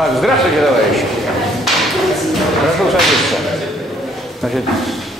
Так, здравствуйте, товарищи. Прошу садиться. Значит,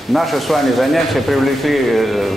наши с вами занятия привлекли э,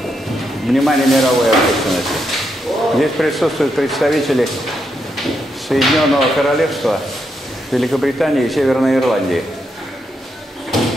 внимание мировой общественности. Здесь присутствуют представители Соединенного Королевства, Великобритании и Северной Ирландии.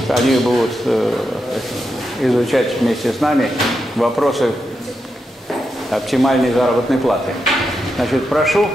Они будут э, изучать вместе с нами вопросы оптимальной заработной платы. Значит, прошу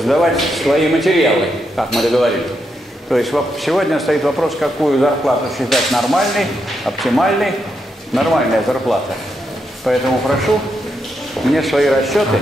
сдавать свои материалы, как мы договорились. То есть сегодня стоит вопрос, какую зарплату считать нормальной, оптимальной, нормальная зарплата. Поэтому прошу мне свои расчеты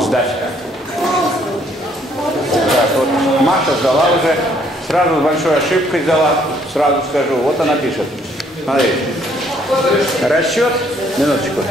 сдать. Так, вот Маша сдала уже, сразу с большой ошибкой сдала, сразу скажу, вот она пишет. Смотрите. Расчет, минуточку,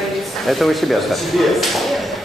это вы себе оставьте.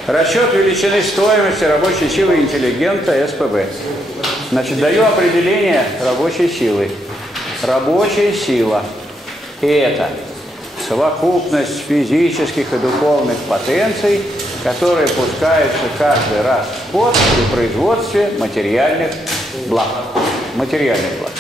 Расчет величины стоимости рабочей силы интеллигента СПБ. Значит, даю определение рабочей силы. Рабочая сила – это совокупность физических и духовных потенций, которые пускаются каждый раз в ход при производстве материальных благ. Материальных благ.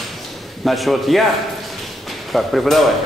Значит, вот я, как преподаватель,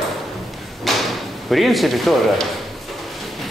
в принципе, тоже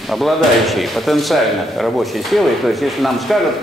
обладающий потенциально рабочей силой, то есть если нам скажут,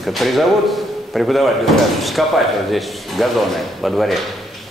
сказать, призовут преподаватель скажет, вскопать вот здесь газоны во дворе,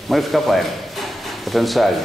мы вскопаем потенциально.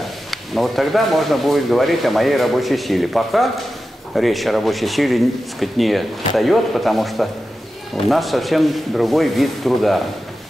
Но вот тогда можно будет говорить о моей рабочей силе. Пока речь о рабочей силе так сказать, не встает, потому что у нас совсем другой вид труда.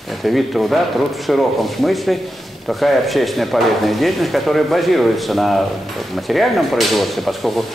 Это вид труда, труд в широком смысле, такая общественная полезная деятельность, которая базируется на материальном производстве, поскольку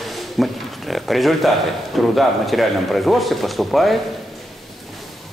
результаты труда в материальном производстве поступают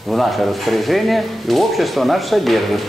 в наше распоряжение, и общество наше содержит.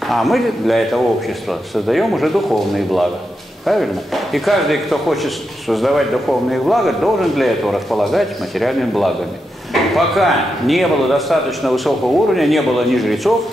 А мы для этого общества создаем уже духовные блага. Правильно? И каждый, кто хочет создавать духовные блага, должен для этого располагать материальными благами. Пока не было достаточно высокого уровня, не было ни жрецов,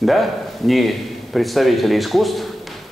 да, ни представителей искусств,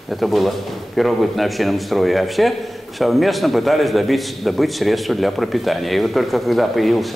это было в первобытном общинном строе, а все совместно пытались добить, добыть средства для пропитания. И вот только когда появился,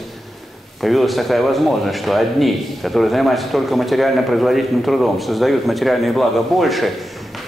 появилась такая возможность, что одни, которые занимаются только материально-производительным трудом, создают материальные блага больше,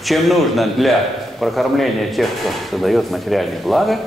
чем нужно для прокормления тех, кто создает материальные блага,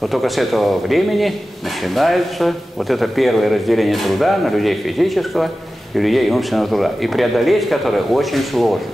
вот только с этого времени начинается вот это первое разделение труда на людей физического и людей умственного труда. И преодолеть которое очень сложно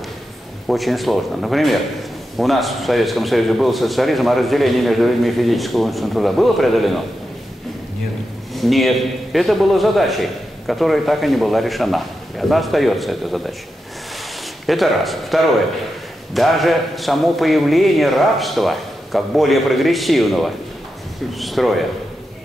очень сложно. Например, у нас в Советском Союзе был социализм, а разделение между людьми физического и умственного труда было преодолено? Нет. Нет. Это было задачей, которая так и не была решена. И она остается, эта задача. Это раз. Второе. Даже само появление рабства, как более прогрессивного строя,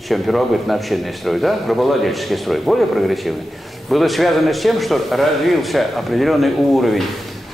чем первобытно-общинный строй, да, рабовладельческий строй, более прогрессивный, было связано с тем, что развился определенный уровень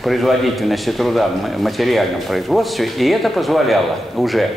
производительности труда в материальном производстве, и это позволяло уже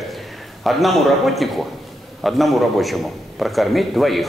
одному работнику, одному рабочему прокормить двоих.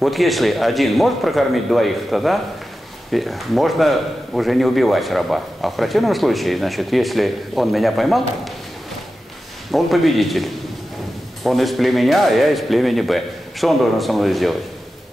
Вот если один может прокормить двоих, тогда можно уже не убивать раба. А в противном случае, значит, если он меня поймал, он победитель. Он из племени А, а я из племени Б. Что он должен со мной сделать?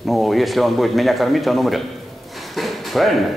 Ну, если он будет меня кормить, он умрет. Правильно?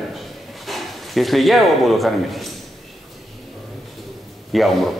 Если я его буду кормить, я умру.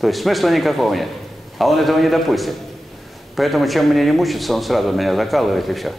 То есть смысла никакого нет. А он этого не допустит. Поэтому чем мне не мучиться, он сразу меня закалывает и все.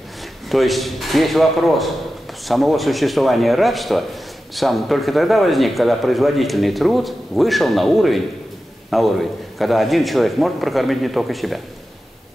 То есть весь вопрос самого существования рабства сам только тогда возник, когда производительный труд вышел на уровень, на уровень, когда один человек может прокормить не только себя.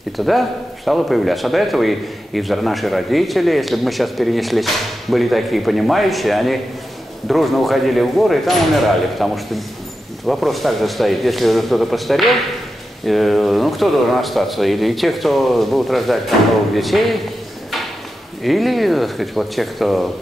И тогда стало появляться. А до этого и, и наши родители, если бы мы сейчас перенеслись, были такие понимающие, они дружно уходили в горы и там умирали, потому что вопрос также стоит. Если уже кто-то постарел, э, ну кто должен остаться? Или те, кто будут рождать новых детей, или, так сказать, вот те, кто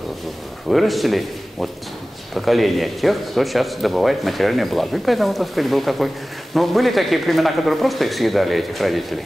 вырастили, вот поколение тех, кто сейчас добывает материальные блага. И поэтому, так сказать, был такой... Ну, были такие племена, которые просто их съедали, этих родителей.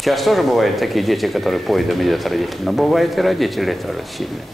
Сейчас тоже бывают такие дети, которые поедом едят родители, но бывают и родители тоже сильные.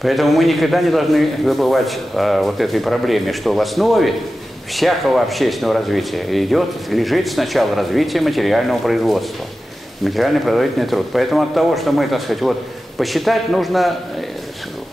Поэтому мы никогда не должны забывать о вот этой проблеме, что в основе всякого общественного развития идет, лежит сначала развитие материального производства. материальный производительный труд. Поэтому от того, что мы, так сказать, вот посчитать нужно,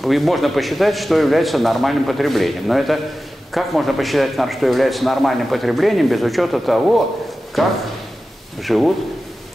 э, можно посчитать, что является нормальным потреблением. Но это как можно посчитать, что является нормальным потреблением без учета того, как живут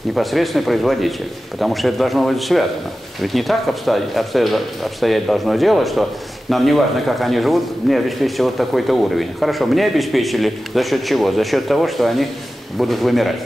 непосредственный производитель. Потому что это должно быть связано. Ведь не так обстоять, обстоять должно дело, что нам не важно, как они живут, мне обеспечили вот такой-то уровень. Хорошо, мне обеспечили за счет чего? За счет того, что они будут вымирать.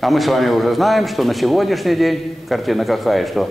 А мы с вами уже знаем, что на сегодняшний день, картина какая, что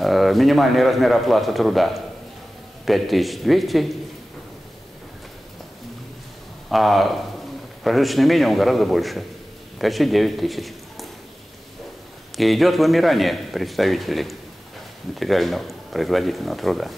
э, минимальный размер оплаты труда 5200, а прожиточный минимум гораздо больше, почти 9 тысяч. И идет вымирание представителей материального производительного труда.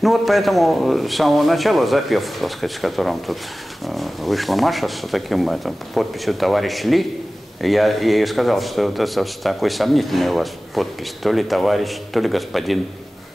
Ну вот поэтому с самого начала запев, так сказать, с которым тут э, вышла Маша, с таким это, подписью «Товарищ Ли», я ей сказал, что вот это такой сомнительный у вас подпись, то ли товарищ, то ли господин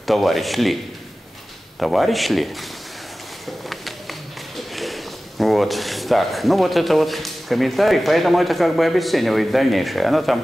товарищ Ли. Товарищ Ли? Вот, так, ну вот это вот комментарий, поэтому это как бы обесценивает дальнейшее. Она там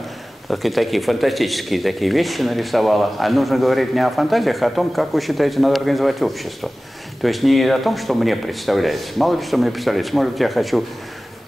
так такие фантастические такие вещи нарисовала. А нужно говорить не о фантазиях, а о том, как вы считаете, надо организовать общество. То есть не о том, что мне представляется. Мало ли что мне представляется. Может, я хочу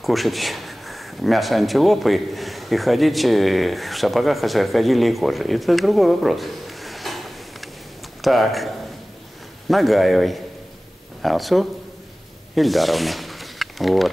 кушать мясо антилопы и ходить э, в сапогах из крокодилей кожи. Это другой вопрос. Так, Нагаевой Алсу Ильдаровны. Вот.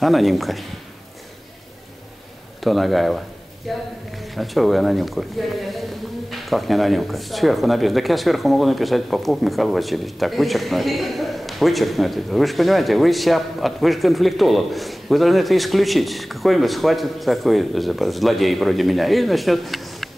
Анонимка. Кто Нагаева? А что вы анонимку? Как не анонимка? Сверху написано. Так я сверху могу написать Попов Михаил Васильевич. Так, вычеркну это. Вычеркну это. Вы же понимаете, вы себя, вы же конфликтолог. Вы должны это исключить. Какой-нибудь схватит такой злодей вроде меня и начнет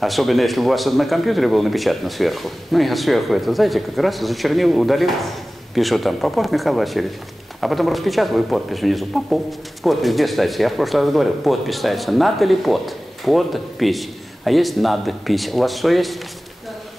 Особенно, если у вас на компьютере было напечатано сверху. Ну, я сверху это, знаете, как раз зачернил, удалил, пишу там «Попов Михаил Васильевич». А потом распечатываю подпись внизу. Попов. Подпись где ставится? Я в прошлый раз говорил. Подпись ставится. Над или под? Подпись. А есть надпись. У вас что есть?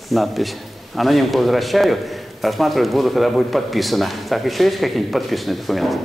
Надпись. Анонимку возвращаю. Рассматривать буду, когда будет подписано. Так, еще есть какие-нибудь подписанные документы?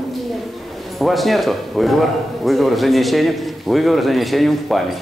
У вас нету? Выговор, выговор занесением, выговор занесением в память.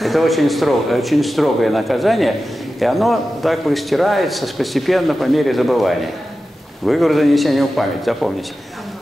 Это очень, строг, очень строгое наказание, и оно так бы стирается постепенно по мере забывания. Выговор занесения в память, запомните.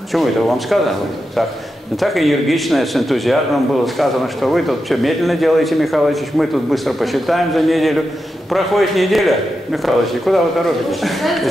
Почему это вам сказано? Так, ну, так энергично, с энтузиазмом было сказано, что вы тут все медленно делаете, Михаил Ильич, мы тут быстро посчитаем за неделю. Проходит неделя, Михаил Ильич, куда вы торопитесь?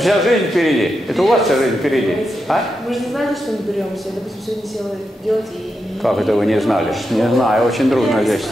Сейчас жизнь впереди. Это у вас вся жизнь впереди. А? Мы же не знали, что мы беремся. Я, допустим, сегодня села делать и... Как это вы не знали? Не знаю, очень трудно здесь.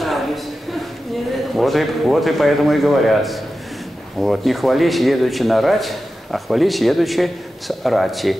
Вот и, вот и поэтому и говорят. Вот, не хвались, едучи на рать, а хвались, едучи с рати.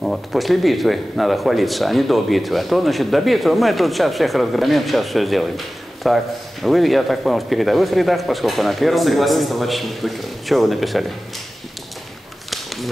Вот. После битвы надо хвалиться, а не до битвы. А то, значит, до битвы мы тут сейчас всех разгромим, сейчас все сделаем. Так, вы, я так понял, в рядах, поскольку на первом... Я согласен с товарищем Токером. Что вы написали?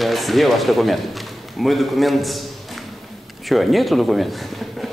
Я... Где у вас документ? Мой документ... Что, нету документа?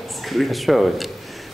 Скрыт. А что вы?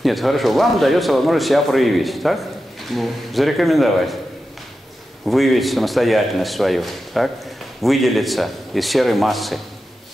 Нет, хорошо, вам дается возможность себя проявить, так? Ну, Зарекомендовать, выявить самостоятельность свою, так? Выделиться из серой массы.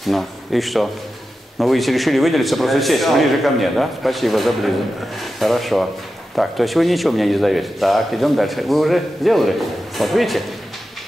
Ну, и что? Ну, вы решили выделиться, просто сесть ближе ко мне, да? Спасибо за близость. Хорошо. Так, то есть вы ничего мне не сдаете. Так, идем дальше. Вы уже сделали? Вот видите?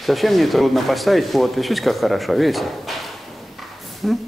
Совсем не трудно поставить подпись. Видите, как хорошо, видите?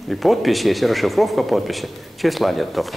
И подпись есть, и расшифровка подписи. Числа нет только.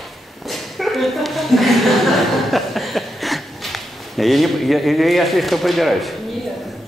Я, не, я, я, я слишком придираюсь.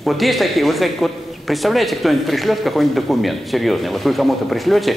Вот есть такие, как, вот представляете, кто-нибудь пришлет какой-нибудь документ серьезный, вот вы кому-то пришлете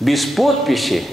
без подписи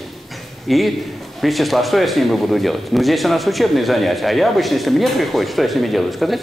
и числа, что я с ними буду делать? Ну, здесь у нас учебные занятия, а я обычно, если мне приходит, что я с ними делаю, сказать?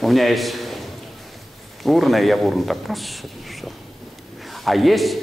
У меня есть урна, и я в урну так просто? А есть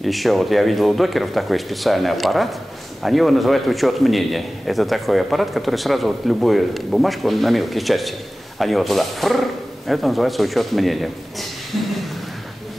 еще, вот я видел у докеров такой специальный аппарат, они его называют учет мнения. Это такой аппарат, который сразу вот любую бумажку на мелкие части, они его туда, фррр, это называется учет мнения.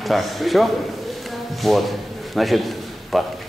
Так, все? Вот. Значит,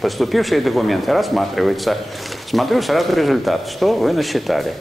поступившие документы рассматриваются. Смотрю сразу результат. Что вы насчитали?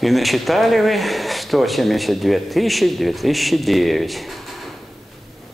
И насчитали вы 172 тысячи 2009.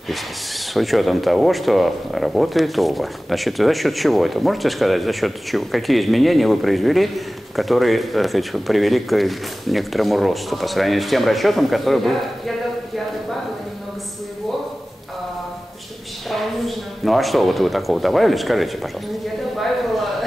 То есть с учетом того, что работает оба. Значит, за счет чего это? Можете сказать, за счет чего? Какие изменения вы произвели, которые сказать, привели к некоторому росту по сравнению с тем расчетом, который был? Я, я, я добавила немного своего, а, что посчитала нужно. Ну а что вот вы такого добавили? Скажите, пожалуйста. Ну, Я добавила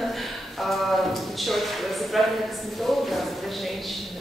а, учет затраты на косметолога для женщины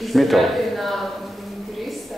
и Косметолог. затраты на маникюриста,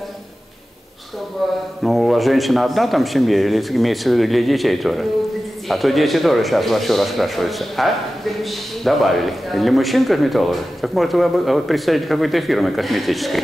чтобы Ну, у вас женщина одна там в семье или имеется в виду для детей тоже? ну. А то дети тоже сейчас вовсю раскрашиваются. А? Для мужчин. Добавили. Для мужчин косметолога? Так может вы а представитель какой-то фирмы косметической?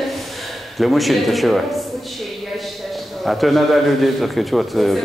Для мужчин-то чего? А то иногда люди, так сказать, вот э,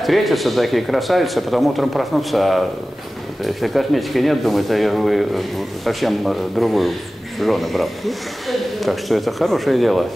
встретятся такие красавицы, а потом утром проснутся, а если косметики нет, думают, а я вы э, совсем э, другую жену брал. Так что это хорошее дело.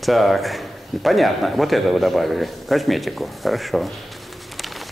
Так, понятно. Вот это вы добавили. Косметику. Хорошо.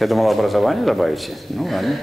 Я думал, образование добавите. Ну, ладно.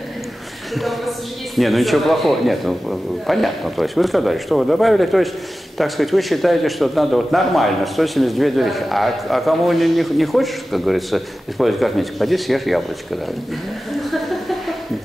Когда у вас уже есть Не, ну ничего плохого. Нет, ну, э, понятно. То есть вы сказали, что вы добавили. То есть, так сказать, вы считаете, что надо вот нормально, 172 вещи. А, а кому не, не, не хочешь, как говорится, использовать косметику, пойди съешь яблочко. Да.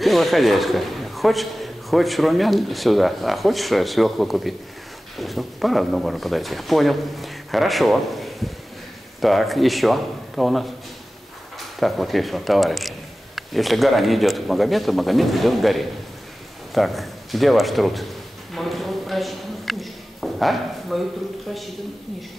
Дело хозяйское. Хочешь, хочешь румян сюда, а хочешь свеклу купить. Всё, По-разному можно подойти. Понял. Хорошо. Так, еще. Кто у нас? Так, вот есть вот товарищ. Если гора не идет к Магомету, Магомед идет к горе. Так, где ваш труд? Мой труд просчитан в книжке. А? Мой труд просчитан в книжке.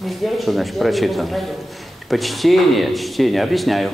Девочкой Что значит прочитан? втроем. Почтение, чтение, объясняю.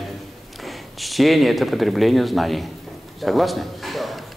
Чтение – это потребление знаний. Согласны?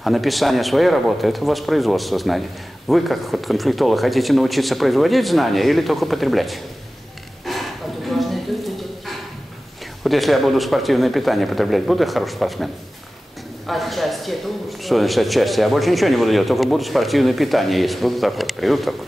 А написание своей работы – это воспроизводство знаний. Вы, как конфликтолог, хотите научиться производить знания или только потреблять? А тут важно и то, и то делать. Вот если я буду спортивное питание потреблять, буду я хороший спортсмен? Отчасти это уж. Что значит отчасти? Я больше ничего не буду делать, только буду спортивное питание есть. Буду такой, приду такой.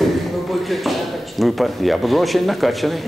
Вы будете очень накачаны. Ну, и по- я буду очень накачанный.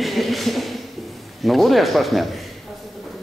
Ну, буду я спортсмен.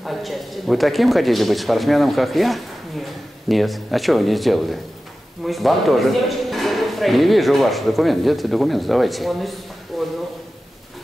Отчасти. Вы таким хотите быть спортсменом, как я? Нет. Нет. А что вы не сделали? Мы Вам тоже. Не вижу ваш документ. Где ты документ? Давайте. Он из...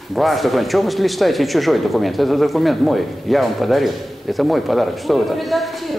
Ваш документ. Чего вы листаете чужой документ? Это документ мой. Я вам подарил. Это мой подарок. Что вы там?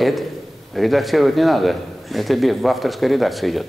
Это редактировать не надо. Это в авторской редакции идет.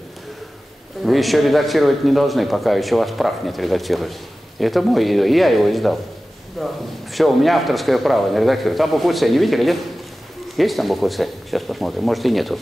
Вы еще редактировать не должны, пока еще у вас прав нет редактировать. Это мой, и я его издал. да. Все, у меня авторское право на редактировать. Там букву С не видели, нет? Есть там буква С? Сейчас посмотрим. Может и нету.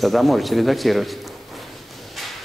Тогда можете редактировать.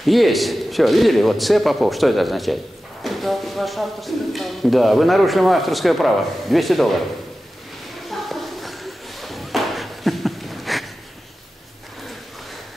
Есть. Все, видели? Вот С Попов. Что это означает? Это ваше авторское право. Да, вы нарушили мое авторское право. 200 долларов.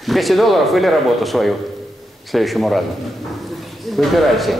Двести долларов или работу свою следующему разу. Выбирайте.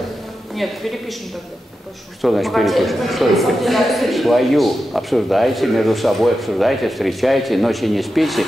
Нет, перепишем тогда. Прошу. Что значит перепишем? Что переписать. Свою обсуждайте, между собой обсуждайте, встречайте, ночи не спите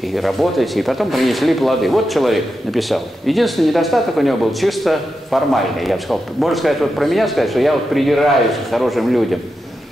и работайте, и потом принесли плоды. Вот человек написал. Единственный недостаток у него был чисто формальный, я бы сказал. Можно сказать, вот про меня сказать, что я вот придираюсь к хорошим людям.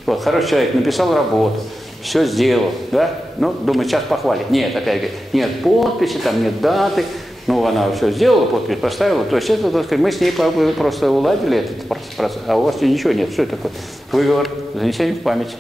Вот, хороший человек написал работу, все сделал, да? Ну, думаю, сейчас похвалит. Нет, опять говорит, нет подписи, там нет даты. Ну, она все сделала, подпись поставила. То есть это, так сказать, мы с ней просто уладили этот процесс. А у вас ничего нет. Что это такое? Выговор, занесение в память.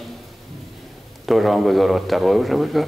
Тоже вам выговор, вот второй уже выговор.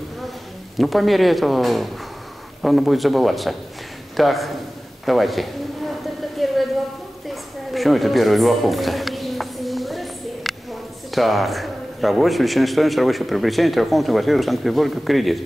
Ну, по мере этого он будет забываться. Так, давайте. Почему это первые два пункта? Так, рабочая величина стоимость рабочего приобретения трехкомнатной квартиры в Санкт-Петербурге в кредит.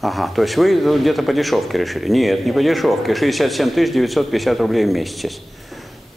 Ага, то есть вы где-то по дешевке решили? Нет, не по дешевке. 67 950 рублей в месяц.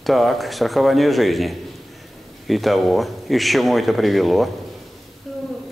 Так, страхование жизни. Итого, и к чему это привело?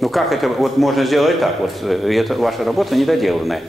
Ну как это, вот можно сделать так, вот э, это ваша работа недоделанная.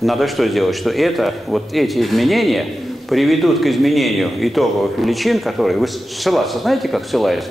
Надо что сделать, что это, вот эти изменения приведут к изменению итоговых величин, которые вы ссылаться, знаете, как ссылаются?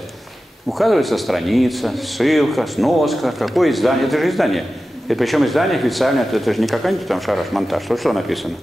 Указывается страница, ссылка, сноска, какое издание, это же издание. И причем издание официальное, это же не какая-нибудь там шараш-монтаж, что, что написано?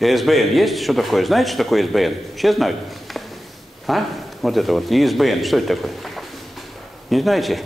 И СБН есть? Что такое? Знаете, что такое СБН? Все знают? А? Вот это вот, ИСБН, что это такое? Не знаете?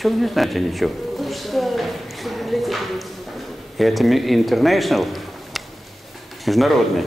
Чего не знаете ничего? Это ми- International, международный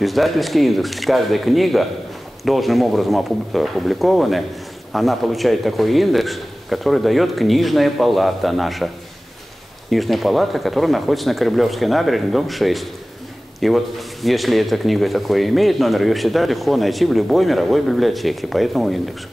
издательский индекс. Каждая книга должным образом опуб- опубликованы, она получает такой индекс, который дает книжная палата наша. Книжная палата, которая находится на Кремлевской набережной, дом 6. И вот если эта книга такой имеет номер, ее всегда легко найти в любой мировой библиотеке по этому индексу.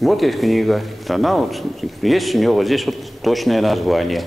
Вот есть книга, она вот, есть у нее вот здесь вот точное название,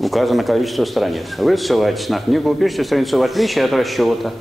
указано количество страниц. Вы ссылаетесь на книгу, пишете страницу в отличие от расчета,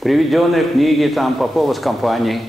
приведенные в книге там Попова с компанией.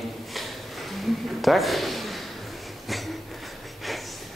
Так?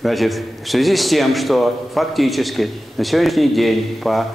Значит, в связи с тем, что фактически на сегодняшний день по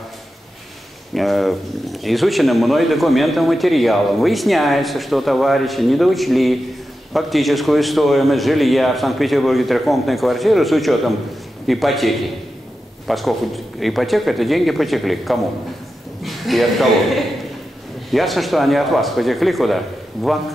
э, изученным мной документам, материалам выясняется, что товарищи не доучли фактическую стоимость жилья в Санкт-Петербурге трехкомнатной квартиры с учетом ипотеки. Поскольку ипотека – это деньги потекли. К кому? И от кого? Ясно, что они от вас потекли куда? В банк.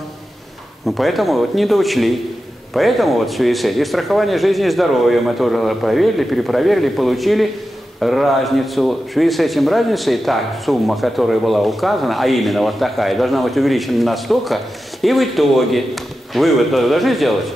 Ну, поэтому вот не доучли. Поэтому вот в связи с этим и страхование жизни и здоровья мы тоже проверили, перепроверили, получили разницу. В связи с этим разницей, так, сумма, которая была указана, а именно вот такая, должна быть увеличена настолько, и в итоге вывод вы должны сделать.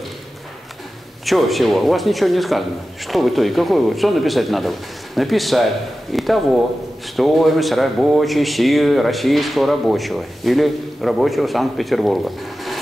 Чего всего? У вас ничего не сказано. Что в итоге? Какой вывод? Что написать надо? Написать итого стоимость рабочей силы российского рабочего или рабочего Санкт-Петербурга.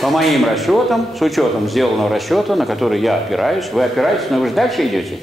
По моим расчетам, с учетом сделанного расчета, на который я опираюсь, вы опираетесь, но вы же дальше идете?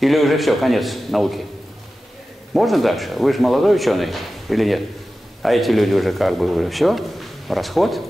Или уже все, конец науки? Можно дальше? Вы же молодой ученый или нет? А эти люди уже как бы уже все, расход.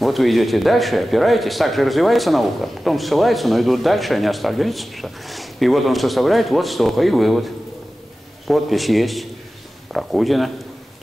Вот вы идете дальше, опираетесь, так же развивается наука, потом ссылается, но идут дальше, они оставляются. И вот он составляет вот столько, и вывод. Подпись есть, Прокудина,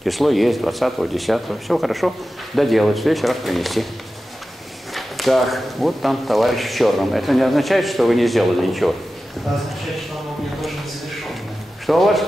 число есть, 20-го, 10-го, все хорошо, доделать, в следующий раз принести. Так, вот там товарищ в черном. Это не означает, что вы не сделали ничего. Это означает, что оно у меня тоже несовершенное. Что у вас?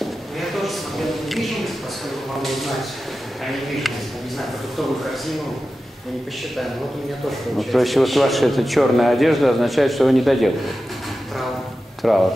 Я тоже смотрел недвижимость, поскольку могу знать о недвижимости, но не знаю, продуктовую корзину Но вот у меня тоже Ну, получается. то есть вот ваша эта черная одежда означает, что вы не доделали. Траур. Траур.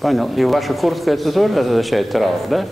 Понял. И ваша куртка это тоже означает траур, да?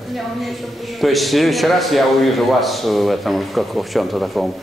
То есть в следующий раз я увижу вас в этом, как в чем-то таком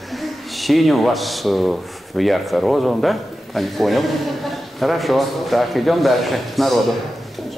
синем, вас э, в ярко-розовом, да? А, не понял. Хорошо. Так, идем дальше, к народу.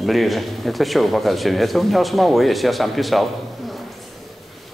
Ближе. Это что вы показываете мне? Это у меня у самого есть, я сам писал.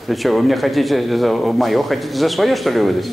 Вы что, вы мне хотите за мое, хотите за свое, что ли, выдать?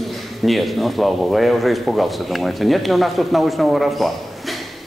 Нет, ну, слава богу, а я уже испугался, думаю, это нет ли у нас тут научного воровства?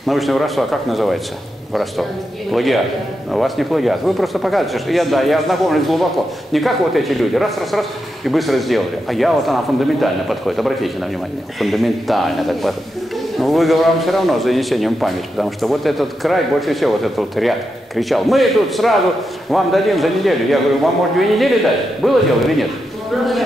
Научное воровство как называется? Воровство. Плагиат. У вас не плагиат. Вы просто показываете, что я, да, я ознакомлюсь глубоко. Не как вот эти люди, раз, раз, раз, и быстро сделали. А я вот она фундаментально подходит. Обратите на внимание. Фундаментально так подходит. Но выговор вам все равно занесением в память, потому что вот этот край, больше всего вот этот вот ряд кричал, мы тут сразу вам дадим за неделю. Я говорю, вам может две недели дать? Было дело или нет?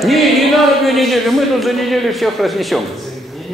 Не, не надо две недели, мы тут за неделю всех разнесем.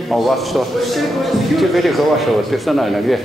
А у вас что? Тихо-тихо вашего персонально, где?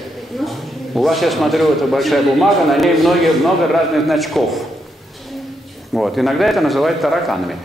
У вас, я смотрю, это большая бумага, на ней многие, много разных значков. Вот. Иногда это называют тараканами.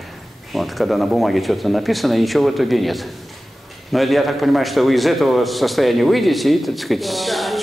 Вот, когда на бумаге что-то написано, ничего в итоге нет. Но это, я так понимаю, что вы из этого состояния выйдете и, так сказать,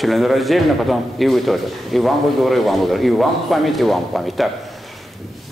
членораздельно потом, и вы тоже. И вам выговор, и вам выговор. И вам память, и вам память. Так,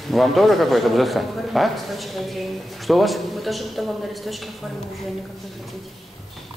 вам тоже какой-то БЗХ? А? Что у вас? Мы тоже потом вам на листочке оформим уже, как вы хотите.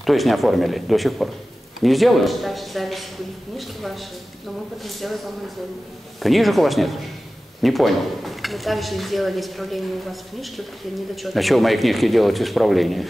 То есть не оформили до сих пор? Не сделали? Также записи были в книжке вашей, но мы потом сделаем вам отдельно. Книжек у вас нет? Не понял. Мы также сделали исправление у вас в книжке, где недочеты. А что в моей книжке делать исправление?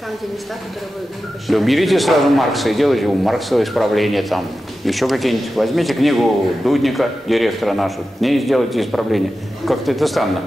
Там, где места, которые вы не Да посчитали. берите сразу Маркса и делайте у Маркса исправление там. Еще какие-нибудь. Возьмите книгу Дудника, директора нашу, в ней сделайте исправление. Как-то это странно.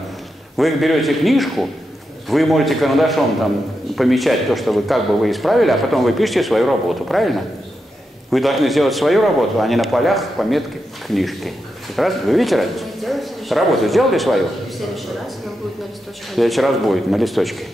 Вы берете книжку, вы можете карандашом там помечать то, что вы как бы вы исправили, а потом вы пишете свою работу, правильно? Вы должны сделать свою работу, а не на полях пометки книжки. Раз, вы видите разницу? Работу сделали свою? В следующий раз она будет на листочке. В следующий раз будет на листочке.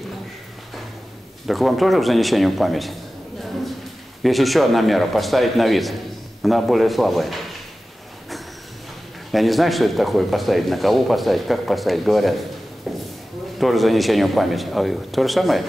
Так вам тоже в занесении в память? Есть еще одна мера, поставить на вид. Она более слабая. Я не знаю, что это такое, поставить, на кого поставить, как поставить, говорят. Тоже занесение в память. А, то же самое?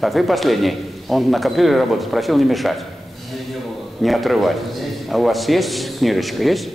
Так, и последний. Он на компьютере работает, просил не мешать. Не отрывать. А у вас есть книжечка? Есть?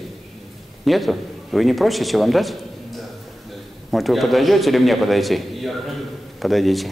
Нету? Вы не просите вам дать? Может, вы подойдете или мне подойти? Подойдите.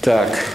Так.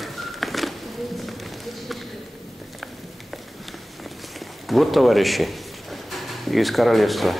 Товарищи, из королевства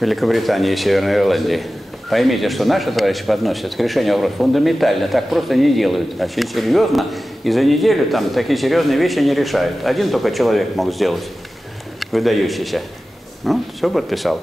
Великобритании и Северной Ирландии. Поймите, что наши товарищи подносят к решению вопроса фундаментально, так просто не делают. Очень серьезно, и за неделю там такие серьезные вещи не решают. Один только человек мог сделать, выдающийся. Ну, все подписал.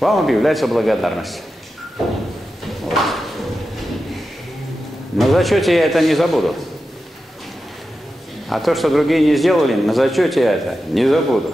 Вам объявляется благодарность. Вот. На зачете я это не забуду. А то, что другие не сделали, на зачете это не забуду.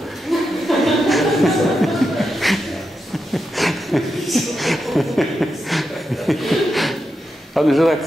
Он же так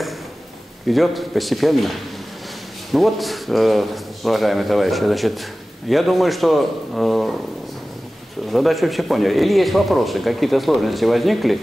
идет постепенно. Ну вот, э, уважаемые товарищи, значит, я думаю, что э, задачу все поняли. Или есть вопросы, какие-то сложности возникли,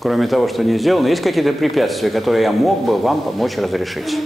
кроме того, что не сделано, есть какие-то препятствия, которые я мог бы вам помочь разрешить?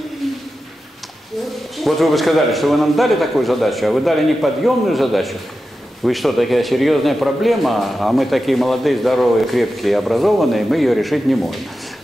Вот вы бы сказали, что вы нам дали такую задачу, а вы дали неподъемную задачу. Вы что, такая серьезная проблема, а мы такие молодые, здоровые, крепкие, образованные, мы ее решить не можем.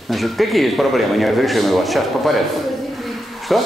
Значит, какие есть проблемы неразрешимые у вас? Сейчас по порядку. Что?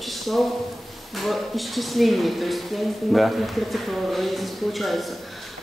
Число в исчислении, то есть я не понимаю, Да. как цифра здесь получается.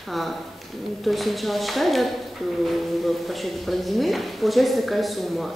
А, то есть сначала считали, да, э, по счету проведены, получается такая сумма.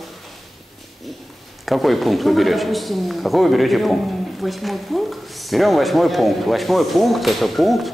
Какой пункт вы Ну, берете? Допустим, Какой вы берете берем пункт? Восьмой пункт. Берем восьмой пункт. Восьмой пункт – это пункт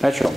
о чем?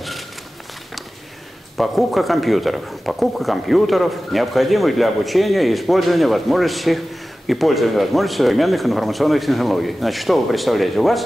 Покупка компьютеров. Покупка компьютеров, необходимых для обучения и использования возможностей и пользования возможностей современных информационных технологий. Значит, что вы представляете? У вас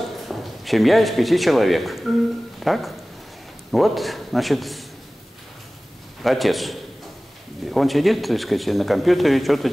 семья из пяти человек. Так? Вот, значит, отец. Он сидит, так сказать, на компьютере что-то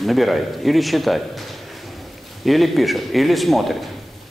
набирает. Или считает. Или пишет. Или смотрит.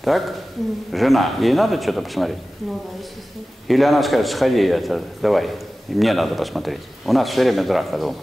Так? Жена. Ей надо что-то посмотреть? Ну да, естественно. Или она скажет, сходи, это, давай, мне надо посмотреть. У нас все время драка дома.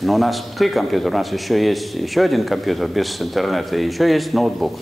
Но у нас ты компьютер, у нас еще есть еще один компьютер без интернета, и еще есть ноутбук.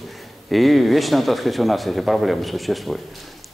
И вечно, так сказать, у нас эти проблемы существуют.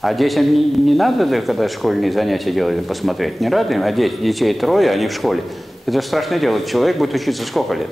А детям не, не надо, да, когда школьные занятия делать, посмотреть? Не рады им? А деть- детей трое, они в школе. Это же страшное дело. Человек будет учиться сколько лет?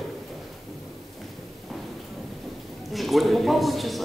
Ну, получится.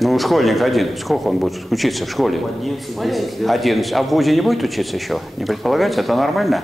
Ну, школьник один. Сколько он будет учиться в школе? 11-10 лет. 11. А в ВУЗе не будет учиться еще? Не предполагаете? Это нормально?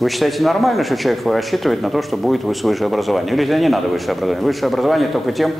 Вы считаете нормально, что человек рассчитывает на то, что будет выс- высшее образование? Или это не надо высшее образование? Высшее образование только тем,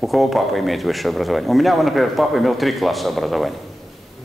у кого папа имеет высшее образование. У меня, например, папа имел три класса образования.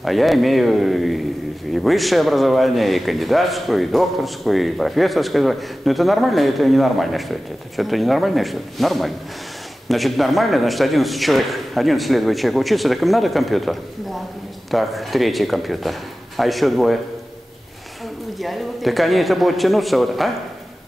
А я имею и- высшее образование, и кандидатскую, и докторскую, и профессорское. образование. Но это нормально или это ненормально, что это? Это что-то ненормальное, что ли? Нормально. Значит, нормально, значит, 11 человек, 11 лет будет человек учиться, так им надо компьютер? Да, конечно. Так, третий компьютер. А еще двое. В идеале вот Так они это будут тянуться, вот, а?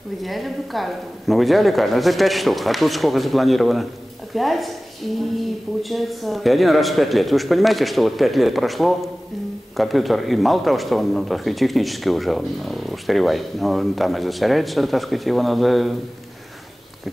В идеале бы каждому. Ну, в идеале каждый. Это пять штук. А тут сколько запланировано? Опять, и получается... И один раз в пять лет. Вы же понимаете, что вот пять лет прошло, компьютер, и мало того, что он, ну, так сказать, технически уже он устаревает, но он там и засоряется, так сказать, его надо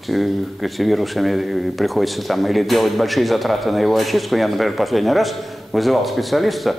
сказать, вирусами, приходится там или делать большие затраты на его очистку. Я, например, последний раз вызывал специалиста,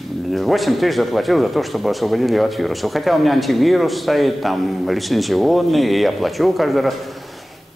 8 тысяч заплатил за то, чтобы освободили его от вирусов. Хотя у меня антивирус стоит, там лицензионный, и я плачу каждый раз.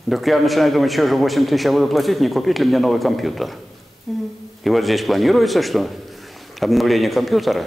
Так я начинаю думать, что же 8 тысяч я буду платить, не купить ли мне новый компьютер. И вот здесь планируется, что обновление компьютера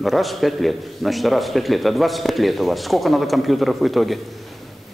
раз в 5 лет. Значит, раз в 5 лет. А 25 лет у вас. Сколько надо компьютеров в итоге?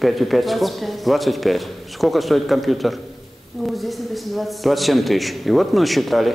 5 и 5 сколько? 25. 25. Сколько стоит компьютер? Ну, здесь написано 20... 27 тысяч. И вот мы насчитали.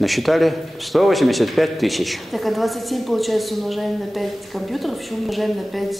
Насчитали 185 тысяч. Так, а 27, получается, умножаем на 5 компьютеров, еще умножаем на 5, э,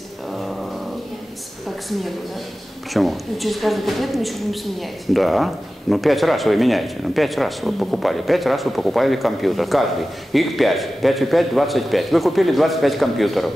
с- как смену, да? Почему? Ну, через каждый 5 лет мы еще будем сменять. Да. Ну, пять раз вы меняете. Ну, пять раз вы покупали. Пять раз вы покупали компьютер. Каждый. Их пять. Пять и пять – 25. Вы купили 25 компьютеров.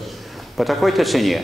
По такой-то цене.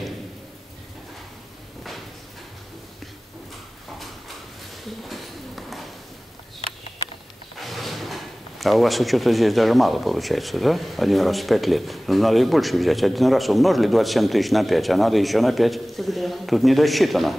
А у вас учета здесь даже мало получается, да? Один раз в пять лет. Ну, надо и больше взять. Один раз умножили 27 тысяч на 5, а надо еще на 5. Тогда Тут не досчитано.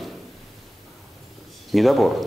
Недобор.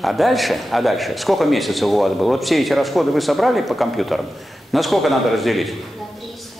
А дальше, а дальше, сколько месяцев у вас было? Вот все эти расходы вы собрали по компьютерам? На сколько надо разделить? На 300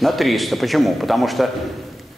На 300. Почему? Потому что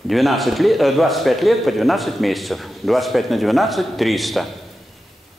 12 лет, э, 25 лет по 12 месяцев. 25 на 12 – 300.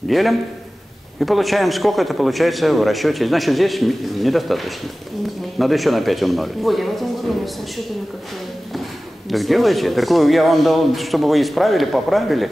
Делим и получаем, сколько это получается в расчете. Значит, здесь недостаточно. Надо еще на 5 умножить. Я в этом году у меня с расчетами как-то... Так делайте. Так я вам дал, чтобы вы исправили, поправили.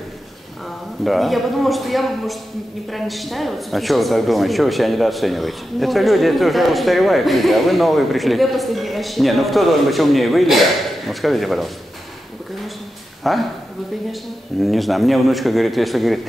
А, Да. Я подумала, что я, может, неправильно считаю. вот А что вы так думаете? Что вы себя недооцениваете? Ну, это люди, это уже устаревают люди, а вы новые пришли. Когда последний раз считала? Не, ну кто должен быть умнее, вы или я? Ну скажите, пожалуйста. Вы, конечно. А? Вы, конечно. Не знаю, мне внучка говорит, если, говорит,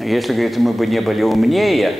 если говорит, мы бы не были умнее,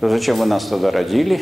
то зачем вы нас тогда родили?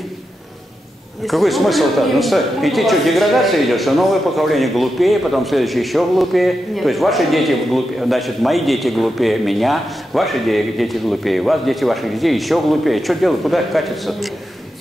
Если Какой смысл-то? Ну, идти что, деградация идет, что новое поколение глупее, потом следующее еще глупее. Нет. То есть ваши дети глупее, значит, мои дети глупее меня, ваши де- дети глупее вас, дети ваших детей еще глупее. Что делать, куда катиться?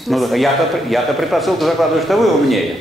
Ну, я-то, я-то предпосылку закладываю, что вы умнее.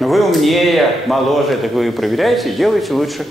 Ну, вы умнее, моложе, так вы проверяете, делаете лучше.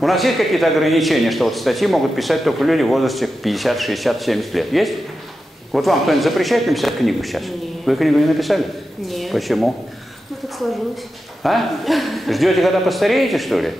У нас есть какие-то ограничения, что вот статьи могут писать только люди в возрасте 50, 60, 70 лет? Есть? Вот вам кто-нибудь запрещает написать книгу сейчас? Нет. Вы книгу не написали? Нет. Почему? Ну, так сложилось. А? Ждете, когда постареете, что ли?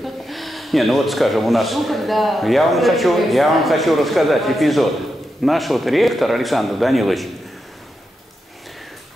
Не, ну вот скажем, у нас... Ну, когда... Я вам хочу, я вам хочу рассказать эпизод. Наш вот ректор Александр Данилович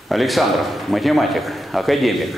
Александров, математик, академик,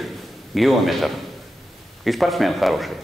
геометр и спортсмен хороший.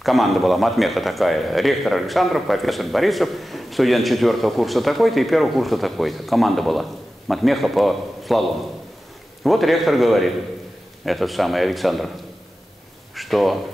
Команда была матмеха такая. Ректор Александров, профессор Борисов, студент четвертого курса такой-то и первого курса такой-то. Команда была. Матмеха по слалому. Вот ректор говорит, этот самый Александров, что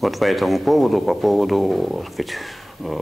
вот по этому поводу, по поводу так сказать, э,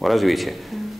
развития.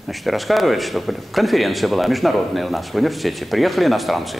Значит, рассказывает, что конференция была международная у нас в университете. Приехали иностранцы,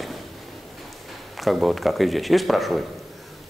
как бы вот как и здесь, и спрашивают,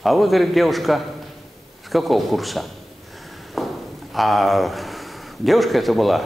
а вы, говорит, девушка, с какого курса? А девушка это была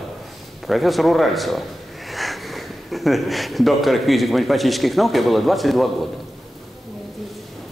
профессор Уральцева, доктор физико-математических наук, ей было 22 года.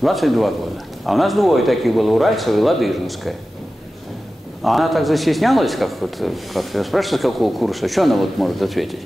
22 года. А у нас двое таких было, Уральцева и Ладыжинская. А она так застеснялась, как вот, как я спрашиваю, с какого курса, что она вот может ответить?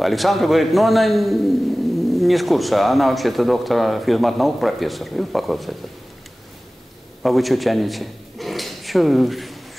Александр говорит, ну она не с курса, она вообще-то доктор физмат-наук, профессор. И успокоился это. А вы что тянете? Что,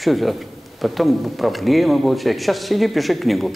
что Потом проблемы будут всякие. Сейчас сиди, пиши книгу.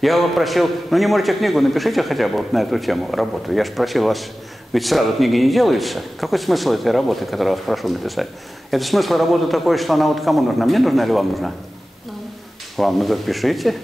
Я его просил, ну не можете книгу, напишите хотя бы вот на эту тему работу. Я же просил вас, ведь сразу книги не делаются. Какой смысл этой работы, которую вас прошу написать? Это смысл работы такой, что она вот кому нужна? Мне нужна или вам нужна? Вам, ну так пишите.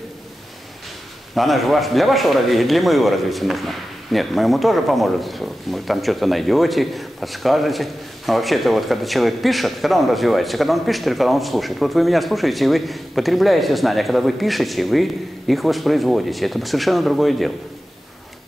Она же ваш, для вашего развития для моего развития нужна. Нет, моему тоже поможет. Вы там что-то найдете, подскажете. Но вообще-то вот когда человек пишет, когда он развивается, когда он пишет или когда он слушает. Вот вы меня слушаете, и вы потребляете знания. Когда вы пишете, вы их воспроизводите. Это совершенно другое дело.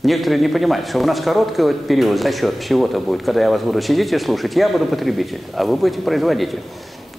Некоторые не понимают, что у нас короткий вот период за счет всего-то будет, когда я вас буду сидеть и слушать, я буду потребитель, а вы будете производитель.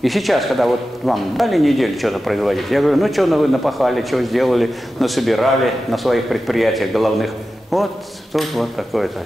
И сейчас, когда вот вам дали неделю что-то производить, я говорю, ну что вы напахали, что сделали, насобирали на своих предприятиях головных. Вот тут вот такое-то.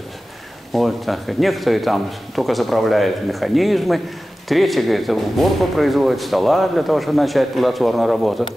Вот так. Некоторые там только заправляют механизмы, третий, говорит, уборку производит, стола для того, чтобы начать плодотворную работу.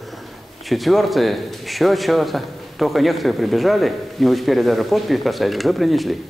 Четвертый, еще чего-то. Только некоторые прибежали, не успели даже подпись поставить, уже принесли.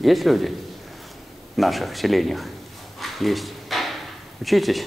Есть люди в наших селениях? Есть. Учитесь.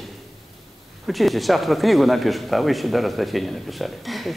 Учитесь. Завтра книгу напишут, а вы еще статьи не написали. И.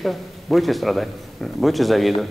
Будете страдать, будете завидовать.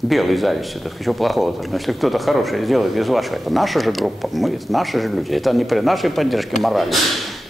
Белой завистью, так сказать, плохого-то. Но если кто-то хорошее сделает без вашего, это наша же группа, мы, наши же люди. Это не при нашей поддержке морали.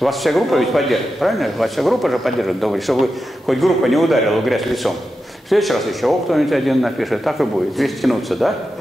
Вас вся группа ведь поддерживает, правильно? Вас вся группа же поддерживает, добрый, чтобы хоть группа не ударила в грязь лицом. В следующий раз еще кто-нибудь один напишет, так и будет. Весь тянуться, да?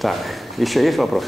Так, еще есть вопрос?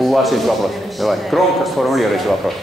У вас есть вопрос? Давай, громко сформулируйте вопрос.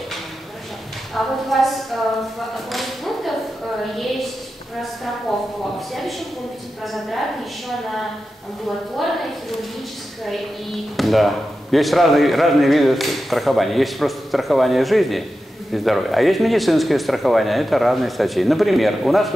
А вот у вас э, в одном из пунктов э, есть про страховку. А в следующем пункте про затраты еще на амбулаторное, хирургическое и... Да. Есть разные, разные виды страхования. Есть просто страхование жизни и здоровья, а есть медицинское страхование, это разные статьи. Например, у нас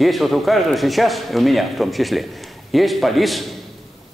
есть вот у каждого сейчас, и у меня в том числе, есть полис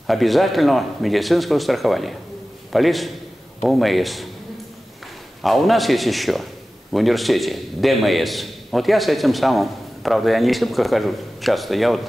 обязательного медицинского страхования. Полис ОМС. А у нас есть еще в университете ДМС. Вот я с этим самым, правда, я не шибко хожу часто, я вот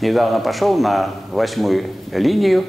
недавно пошел на восьмую линию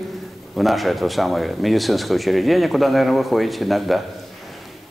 в наше это самое медицинское учреждение, куда, наверное, вы ходите иногда.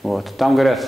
Вот. Там говорят,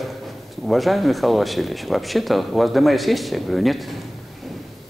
уважаемый Михаил Васильевич, вообще-то у вас ДМС есть? Я говорю, нет.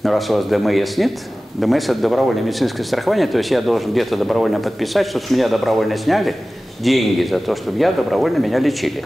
Ну, раз у вас ДМС нет, ДМС – это добровольное медицинское страхование, то есть я должен где-то добровольно подписать, чтобы меня добровольно сняли деньги за то, чтобы я добровольно меня лечили.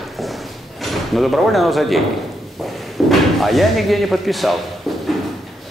Но добровольно оно за деньги. А я нигде не подписал.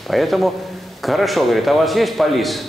Поэтому, хорошо, говорит, а у вас есть полис?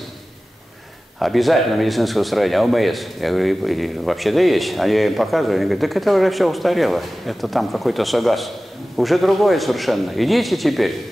Обязательно медицинское устроение, ОМС? Я говорю, «И- и вообще-то есть. А я им показываю, они говорят, так это уже все устарело. Это там какой-то СОГАС. Уже другое совершенно. Идите теперь.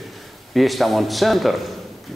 Есть там он центр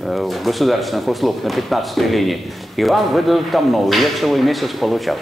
э, государственных услуг на 15 линии, и вам выдадут там новую. Я целый месяц получал.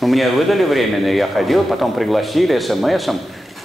Ну, мне выдали временный, я ходил, потом пригласили смс-ом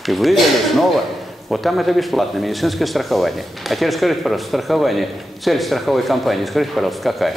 и выдали снова. Вот там это бесплатно, медицинское страхование. А теперь скажите, пожалуйста, страхование, цель страховой компании, скажите, пожалуйста, какая?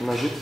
Нажить,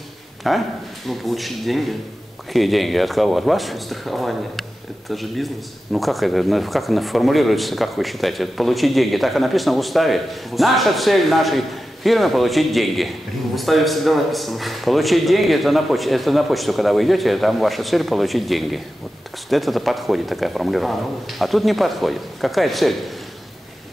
А? ну, получить деньги. Какие деньги? От кого? От вас? Страхование. Это же бизнес. Ну как это, ну, как она формулируется, как вы считаете? Получить деньги. Так и написано в уставе. Наша цель нашей фирмы получить деньги. В уставе всегда написано. Получить деньги это на почту, это на почту, когда вы идете, там ваша цель получить деньги. Вот это-то подходит такая формулировка. А, ну. А тут не подходит. Какая цель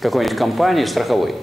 какой-нибудь компании страховой?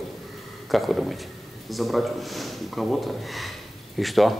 Как вы думаете? Забрать у- у кого-то. И что?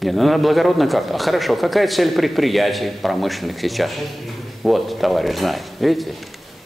Не, ну надо благородно как-то. А хорошо, какая цель предприятий промышленных сейчас? Вот, товарищ знает. Видите?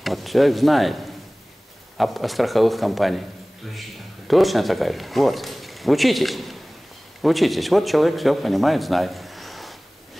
Вот человек знает. А страховых компаний? Точно такая же. Вот. Учитесь. Учитесь. Вот человек все понимает, знает.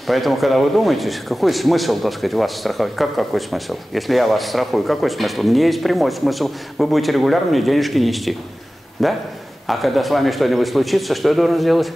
Поэтому, когда вы думаете, какой смысл, так сказать, вас страховать? Как какой смысл? Если я вас страхую, какой смысл? Мне есть прямой смысл. Вы будете регулярно мне денежки нести. Да? А когда с вами что-нибудь случится, что я должен сделать?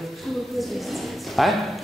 А?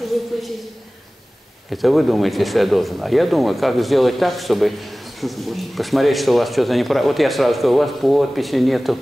Это вы думаете, что я должен. А я думаю, как сделать так, чтобы посмотреть, что у вас что-то не правильно. Вот я сразу скажу, у вас подписи нету.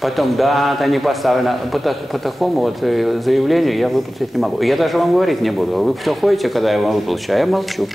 Потом дата не поставлена. По, так- по такому вот э, заявлению я выплатить не могу. Я даже вам говорить не буду. Вы все ходите, когда я вам выплачу, а я молчу.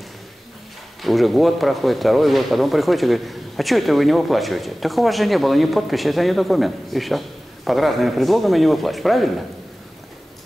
Уже год проходит, второй год, потом приходите и говорите, а что это вы не выплачиваете? Так у вас же не было ни подписи, это не документ. И все. Под разными предлогами не выплачиваешь. Правильно?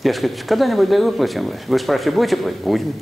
Я скажу, когда-нибудь да и выплатим. Вы спрашиваете, будете платить? Будем.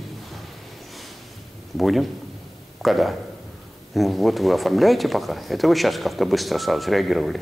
Будем. Когда? Вот вы оформляете пока. Это вы сейчас как-то быстро сразу среагировали.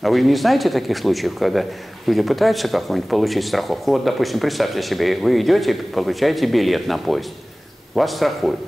А вы не знаете таких случаев, когда люди пытаются как-нибудь получить страховку? Вот, допустим, представьте себе, вы идете, получаете билет на поезд. Вас страхуют.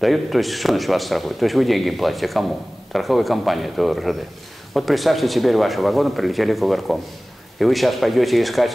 Дают, то есть, что значит вас страхуют? То есть вы деньги платите кому? Страховой компании, это РЖД. Вот представьте, теперь ваши вагоны прилетели кувырком. И вы сейчас пойдете искать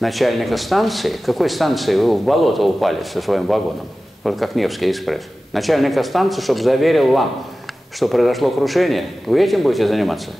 начальника станции. Какой станции? Вы в болото упали со своим вагоном. Вот как Невский экспресс. Начальника станции, чтобы заверил вам, что произошло крушение. Вы этим будете заниматься?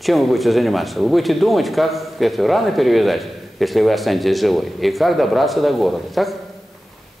Чем вы будете заниматься? Вы будете думать, как эту рану перевязать, если вы останетесь живой, и как добраться до города. Так?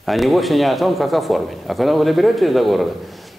а не вовсе не о том, как оформить. А когда вы доберетесь до города,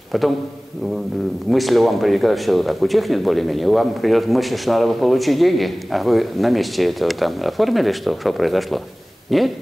потом мысль вам придет, когда все так утихнет более-менее, вам придет мысль, что надо бы получить деньги, а вы на месте этого там оформили, что, что произошло? Нет?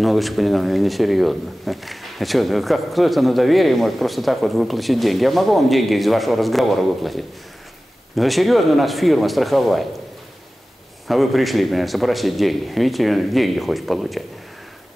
Ну, вы же понимаете, несерьезно. А что, как, кто это на доверие может просто так вот выплатить деньги? Я могу вам деньги из вашего разговора выплатить? Ну, это серьезно у нас фирма страховая. А вы пришли меня запросить деньги. Видите, он деньги хочет получать.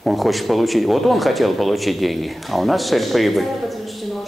Он хочет получить, вот он хотел получить деньги, а у нас цель прибыль.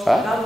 А?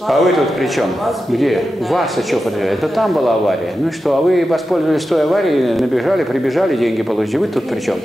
А вы тут при чем? Где? Вас а что рельсовом подтверждает? Это пути. там была авария. Ну что, а вы воспользовались той аварией, набежали, прибежали, деньги получили. Вы тут при чем?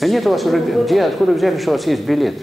Да нет у вас уже, где, откуда взяли, что у вас есть билет?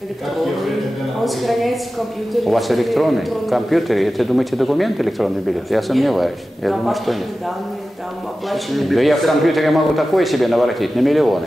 Электронный. Он сохраняется в компьютере. У вас электронный? В Электронный. компьютере? Это, думаете, документ электронный билет? Я сомневаюсь. Я Там думаю, что нет. данные, там оплаченные. Да я в компьютере могу такое себе наворотить, на миллионы.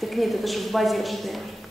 Так нет, это же в базе РЖД.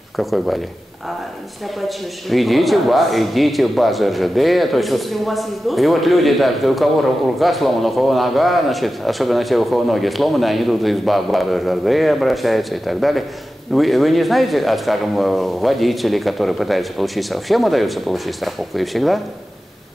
В какой базе? А если оплачиваешь... Идите в, ба- идите в базу РЖД, то есть вот у вас есть доступ... И вот люди, так, у кого ру- рука сломана, у кого нога, значит, особенно те, у кого ноги сломаны, они тут из ба- базы ЖРД обращаются и так далее. Вы, вы не знаете, а, скажем, э, водителей, которые пытаются получить страховку, всем удается получить страховку и всегда?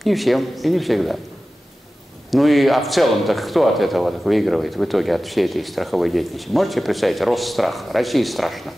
Не всем, и не всегда. Ну и, а в целом, так кто от этого так выигрывает в итоге, от всей этой страховой деятельности? Можете представить, рост страха. России страшно.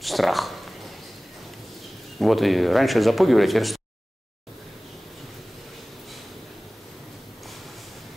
Страх. Вот и раньше запугивали, а теперь.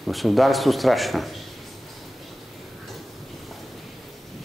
Государству страшно.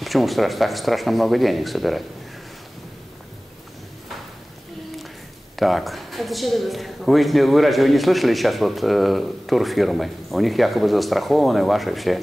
Почему страшно? Так страшно много денег собирать. Так. А? Вы, вы разве не слышали сейчас вот э, турфирмы? У них якобы застрахованы ваши все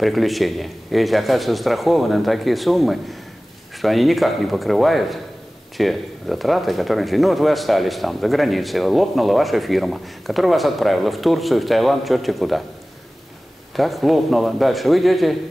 приключения. И эти, оказывается, застрахованы на такие суммы, что они никак не покрывают те затраты, которые... Ну вот вы остались там, за границей, лопнула ваша фирма, которая вас отправила в Турцию, в Таиланд, черти куда. Так, лопнула. Дальше вы идете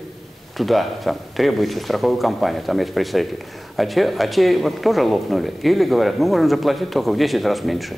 туда, там, требуете страховую компанию, там есть представитель. А те, а те вот тоже лопнули. Или говорят, мы можем заплатить только в 10 раз меньше.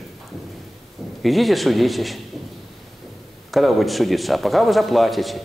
Идите судитесь. Когда вы будете судиться? А пока вы заплатите.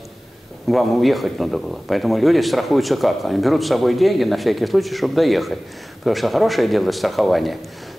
Вам уехать надо было. Поэтому люди страхуются как? Они берут с собой деньги на всякий случай, чтобы доехать. Потому что хорошее дело страхование.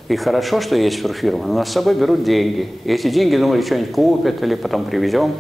И хорошо, что есть фирма, но с собой берут деньги. И эти деньги, думали, что-нибудь купят или потом привезем,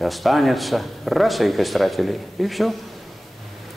и останется. Раз, и их истратили, и все.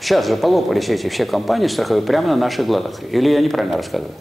Сейчас же полопались эти все компании страховые прямо на наших глазах. Или я неправильно рассказываю?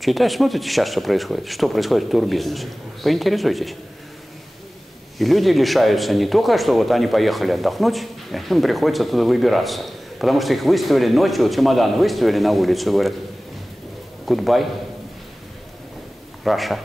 Читайте, смотрите сейчас, что происходит. Что происходит в турбизнесе. Поинтересуйтесь. И люди лишаются не только, что вот они поехали отдохнуть, им приходится туда выбираться. Потому что их выставили ночью, чемодан выставили на улицу говорят, goodbye, Russia.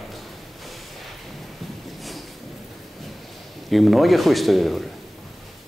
И многих выставили уже.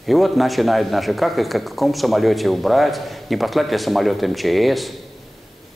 И вот начинают наши, как их, как в каком самолете убрать, не послать ли самолет МЧС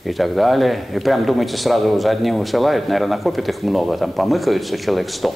и так далее. И прям, думаете, сразу за одним высылают, наверное, накопят их много, там помыкаются человек 100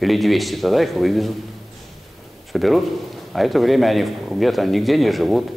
или 200, тогда их вывезут, соберут, а это время они где-то нигде не живут.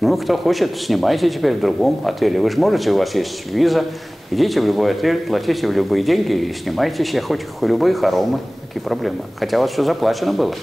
Ну, кто хочет, снимайте теперь в другом отеле. Вы же можете, у вас есть виза, идите в любой отель, платите в любые деньги и снимайте себе хоть любые хоромы. Какие проблемы? Хотя у вас все заплачено было.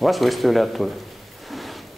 Вас выставили оттуда.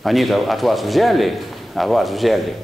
Они-то от вас взяли, а вас взяли.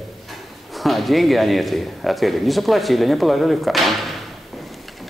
А деньги они эти отели не заплатили, они положили в карман.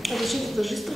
А зачем тогда жизнь?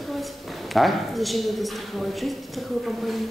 А? Зачем тогда страховать жизнь страховой компании?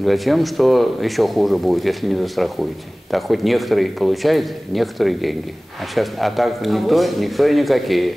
Зачем, что еще хуже будет, если не застрахуете. Так хоть некоторые получают некоторые деньги. А сейчас, а так никто, никто и никакие.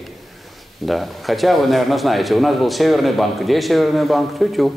Да. Хотя вы, наверное, знаете, у нас был Северный банк. Где Северный банк? Тю-тю.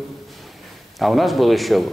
А у нас был еще э,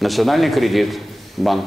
Национальный кредит банк,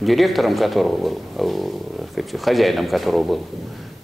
директором которого был, э, сказать, хозяином которого был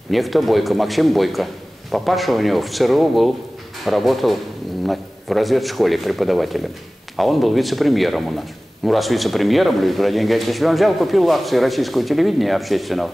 некто Бойко, Максим Бойко. Папаша у него в ЦРУ был, работал на, в разведшколе преподавателем, а он был вице-премьером у нас. Ну, раз вице-премьером, люди туда деньги, если он взял, купил акции российского телевидения общественного,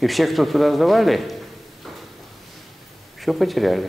и все, кто туда сдавали, все потеряли.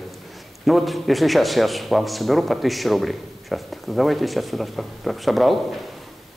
Ну вот, если сейчас я вам соберу по тысяче рублей, сейчас, давайте сейчас сюда так, собрал,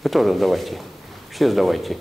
вы тоже сдавайте, все сдавайте.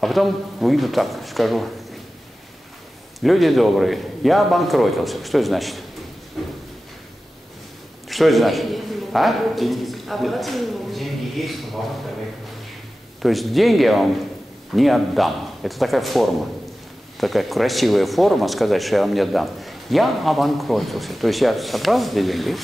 А потом выйду так, скажу, люди добрые, я обанкротился. Что это значит? Что это значит? А? Деньги есть, но вам. То есть деньги я вам не отдам. Это такая форма, такая красивая форма сказать, что я вам не отдам. Я обанкротился. То есть я собрал эти деньги.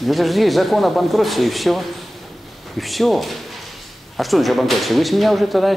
Это же есть закон о банкротстве, и все. И все. А что значит банкротство? Вы с меня уже тогда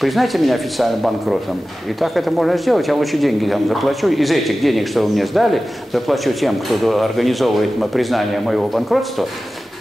признайте меня официально банкротом. И так это можно сделать. Я лучше деньги там заплачу. Из этих денег, что вы мне сдали, заплачу тем, кто организовывает признание моего банкротства.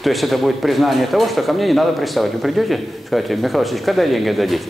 То есть это будет признание того, что ко мне не надо приставать. Вы придете, скажете, Михаил Васильевич, когда деньги дадите?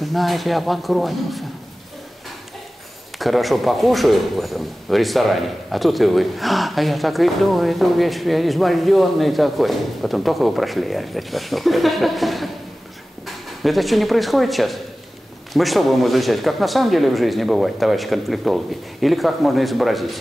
Знаете, я банкротился хорошо покушаю в этом в ресторане, а тут и вы. А я так иду, иду, весь я изможденный такой. Потом только вы прошли, я опять вошел. Это что, не происходит сейчас? Мы что будем изучать? Как на самом деле в жизни бывает, товарищи конфликтологи? Или как можно изобразить?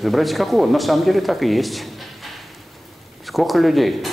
Изобразить какого? На самом деле так и есть. Сколько людей?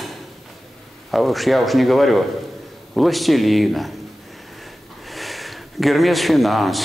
А уж я уж не говорю. Властелина, Гермес Финанс,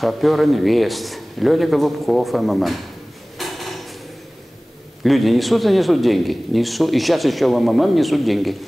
Хопер Инвест, Леня Голубков, МММ. Люди несут и несут деньги. Несут, и сейчас еще в МММ несут деньги.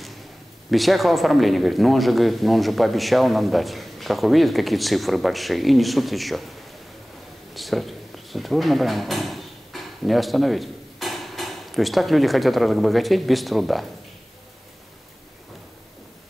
Без всякого оформления. Говорит, ну он же, говорит, ну он же пообещал нам дать. как увидят, какие цифры большие, и несут еще. Трудно прямо не остановить. То есть так люди хотят разбогатеть без труда.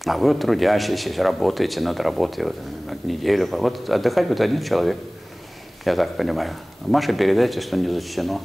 А вы трудящиеся, работаете над работой вот, неделю. Вот отдыхать будет один человек, я так понимаю. Маше передайте, что не зачтено.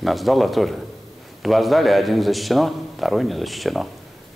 Нас сдала тоже. Два сдали, один зачтено, второй не зачтено.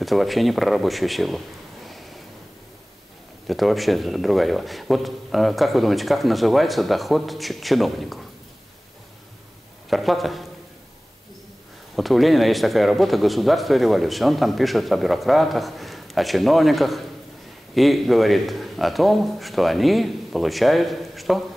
Это вообще не про рабочую силу. Это вообще другая дело. Вот э, как вы думаете, как называется доход чиновников? Зарплата? Вот у Ленина есть такая работа «Государство и революция». Он там пишет о бюрократах, о чиновниках и говорит о том, что они получают что?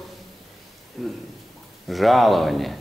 Жалование.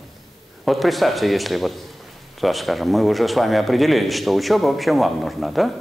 Вот представьте, если вот, так скажем, мы уже с вами определились, что учеба вообще вам нужна, да?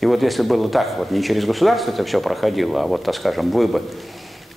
И вот если было так, вот не через государство это все проходило, а вот, так скажем, вы бы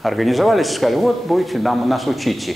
организовались и сказали, вот будете нам, нас учите.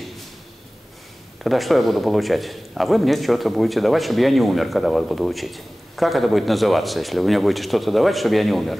Тогда что я буду получать? А вы мне что-то будете давать, чтобы я не умер, когда вас буду учить. Как это будет называться, если вы мне будете что-то давать, чтобы я не умер?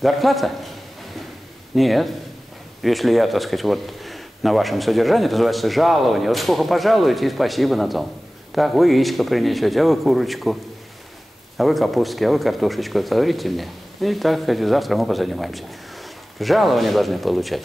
Зарплата? Нет. Если я, так сказать, вот на вашем содержании, это называется жалование. Вот сколько пожалуете, и спасибо на том. Так, вы яичко принесете, а вы курочку, а вы капустки, а вы картошечку, отговорите мне. И так, завтра мы позанимаемся. Жалование должны получать.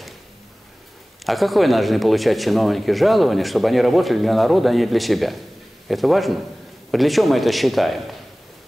А какое должны получать чиновники жалование, чтобы они работали для народа, а не для себя? Это важно? Вот для чего мы это считаем?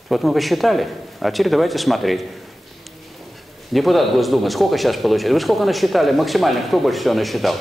Вот мы посчитали, а теперь давайте смотреть. Депутат Госдумы сколько сейчас получает? Вы сколько насчитали? Максимально кто больше всего насчитал?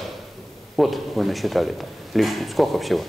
Вот вы насчитали там лично. Сколько всего?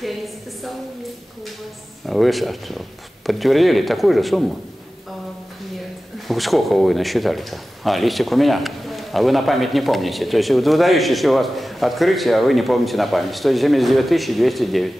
Я не записала, у вас. Вы подтвердили такую же сумму? А, нет. Сколько вы насчитали-то? А, листик у меня. А вы на память не помните. То есть выдающееся у вас открытие, а вы не помните на память. 179 209.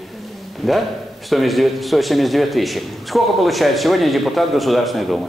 Да? 179, 179 тысяч. Сколько получает сегодня депутат Государственной Думы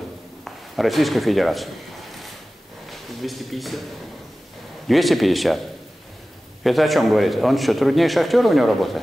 Российской Федерации? 250. 250. Это о чем говорит? Он что, труднее шахтера у него работа?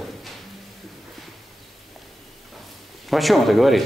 О чем это говорит?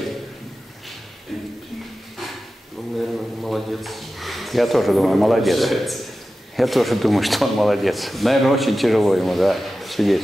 Он, наверное, молодец. Я тоже думаю, молодец. Я тоже думаю, что он молодец. Наверное, очень тяжело ему, да, сидеть.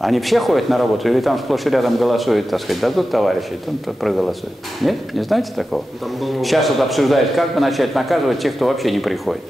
Они все ходят на работу или там сплошь и рядом голосуют, так сказать, дадут товарищи, там то проголосуют? Нет? Не знаете такого? Там был Сейчас вот обсуждают, как бы начать наказывать тех, кто вообще не приходит.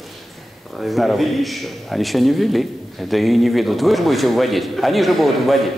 А на работу. ввели еще? Они еще не ввели. Это и не ведут. Вы же будете вводить. Они же будут вводить.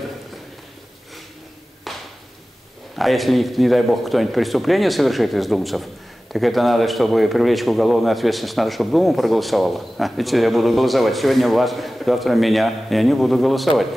А если, не дай бог, кто-нибудь преступление совершит из думцев, так это надо, чтобы привлечь к уголовной ответственности, надо, чтобы Дума проголосовала. А, я буду голосовать сегодня вас, завтра меня. Я не буду голосовать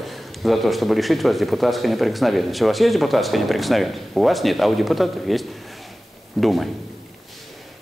за то, чтобы лишить вас депутатской неприкосновенности. У вас есть депутатская неприкосновенность? У вас нет, а у депутатов есть Думы.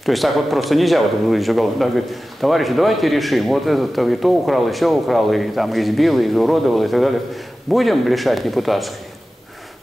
То есть так вот просто нельзя вот выйти уголовно. Да, говорит, товарищи, давайте решим, вот этот и то украл, и все украл, и там избил, и изуродовал, и так далее. Будем лишать депутатской?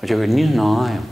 А те говорят, не знаем.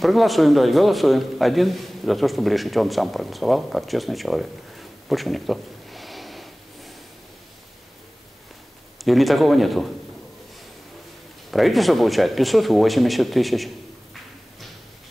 Проголосуем, давайте, голосуем. Один за то, чтобы лишить. Он сам проголосовал, как честный человек. Больше никто. Или такого нету? Правительство получает 580 тысяч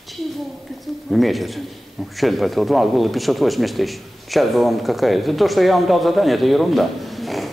Чего? 500? в месяц. Ну, что это? Вот у вас было 580 тысяч. Сейчас бы вам какая? Это то, что я вам дал задание, это ерунда.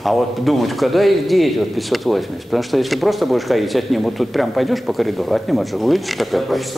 А вот думать, когда их деть, вот 580. Потому что если просто будешь ходить, отнимут, тут прям пойдешь по коридору, отнимут же, увидишь, какая больше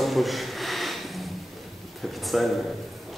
официально.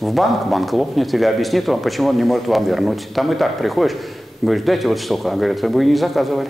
В банк, банк лопнет или объяснит вам, почему он не может вам вернуть. Там и так приходишь, говоришь, дайте вот столько. А говорят, вы не заказывали.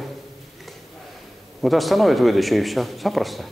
Вот остановят выдачу и все, запросто.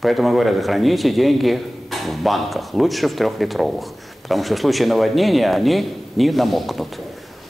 Поэтому говорят, храните деньги в банках, лучше в трехлитровых. Потому что в случае наводнения они не намокнут.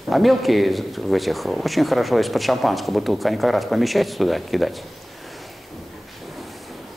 А мелкие в этих очень хорошо, если под шампанскую бутылку, они как раз помещать туда, кидать.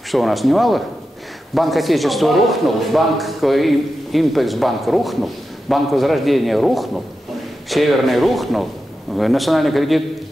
Что у нас немало? Банк Отечества рухнул, банк Им- Импекс банк рухнул, банк Возрождения рухнул, Северный рухнул, национальный кредит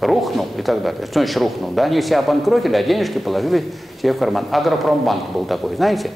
рухнул и так далее. Что значит рухнул? Да, они себя обанкротили, а денежки положили себе в карман. Агропромбанк был такой, знаете?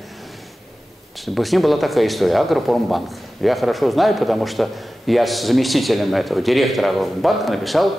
С ним была такая история, Агропромбанк. Я хорошо знаю, потому что я с заместителем этого директора Агропромбанка написал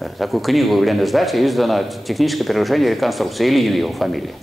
э, такую книгу в Ленэздате, издана «Техническое перерождение и реконструкция». Ильин его фамилия.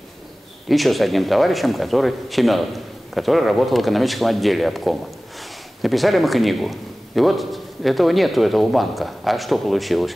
Еще с одним товарищем, который, Семенов, который работал в экономическом отделе обкома. Написали мы книгу. И вот этого нету, этого банка. А что получилось?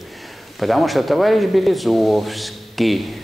Потому что товарищ Березовский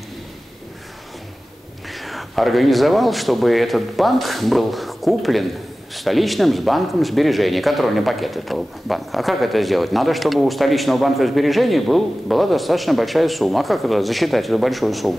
организовал, чтобы этот банк был куплен столичным с банком сбережений, контрольный пакет этого банка. А как это сделать? Надо, чтобы у столичного банка сбережений был, была достаточно большая сумма. А как это засчитать эту большую сумму?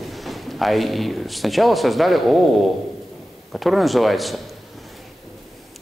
А и сначала создали ООО, которое называется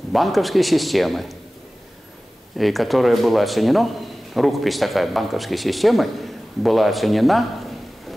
«Банковские системы», и которое было оценено, рукопись такая банковской системы, была оценена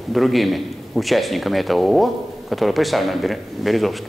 другими участниками этого ООО, которые представлены Березовским,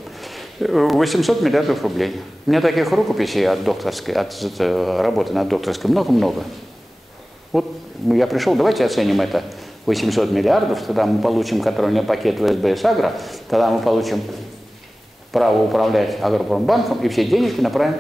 800 миллиардов рублей. У меня таких рукописей от докторской, от э, работы над докторской много-много. Вот я пришел, давайте оценим это 800 миллиардов, тогда мы получим контрольный пакет в СБС Агро, тогда мы получим право управлять Агропромбанком и все денежки направим.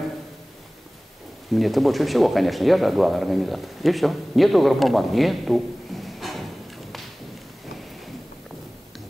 Мне это больше всего, конечно, я же главный организатор. И все. Нету Агропромбанка? Нету.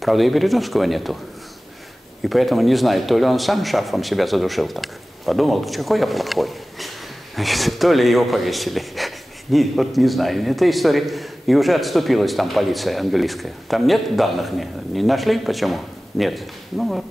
Правда, и Березовского нету. И поэтому не знаю, то ли он сам шарфом себя задушил так. Подумал, какой я плохой. Значит, то ли его повесили. Не, вот не знаю. Это история. И уже отступилась там полиция английская. Там нет данных, не, не нашли. Почему? Нет. Ну,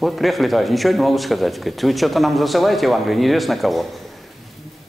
вот приехали товарищи, ничего не могу сказать. Говорит, вы что-то нам засылаете в Англию, неизвестно кого.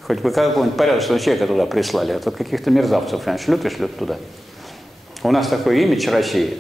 Хоть бы какого-нибудь порядочного человека туда прислали, а то каких-то мерзавцев шлют и шлют туда. У нас такой имидж России.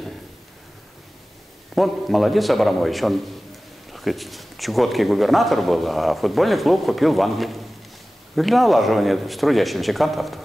Вот молодец Абрамович, он так сказать, чукотский губернатор был, а футбольный клуб купил в Англии. Для налаживания с трудящимся контактов.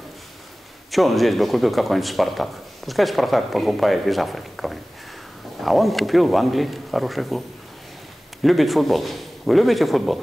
Что он здесь бы купил какой-нибудь «Спартак»? Пускай «Спартак» покупает из Африки кого-нибудь. А он купил в Англии хороший клуб. Любит футбол. Вы любите футбол?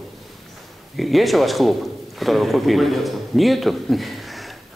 Есть у вас клуб, который вы купили? Нету. Нету?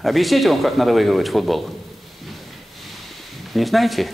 Объясните вам, как надо выигрывать футбол. Не знаете?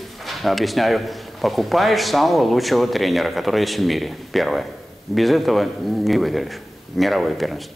Объясняю. Покупаешь самого лучшего тренера, который есть в мире. Первое. Без этого не выиграешь. Мировое первенство.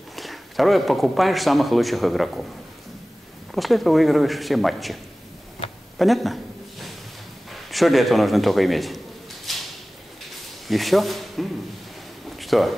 Второе. Покупаешь самых лучших игроков. После этого выигрываешь все матчи. Понятно? Что для этого нужно только иметь? И все? Что?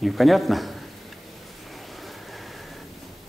Непонятно?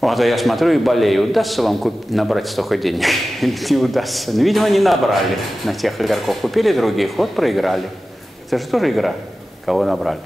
Вот, а я смотрю и болею, удастся вам куп- набрать столько денег или не удастся. Ну, видимо, не набрали на тех игроков. Купили других, вот проиграли. Это же тоже игра, кого набрали.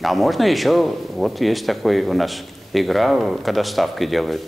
А можно еще, вот есть такой у нас игра, когда ставки делают.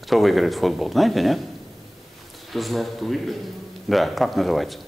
Кто выиграет футбол, знаете, нет? Кто знает, кто выиграет? Да, как называется?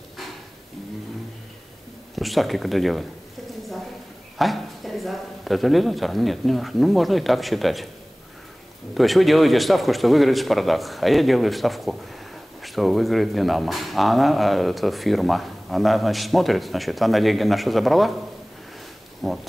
Ну, ставки когда делают? А? Тотализатор. Тотализатор? Нет, не, ну можно и так считать. То есть вы делаете ставку, что выиграет Спартак, а я делаю ставку, что выиграет Динамо. А она, а, эта фирма, она, значит, смотрит, значит, она деньги наши забрала, вот,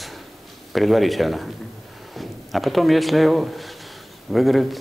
предварительно. А потом, если выиграет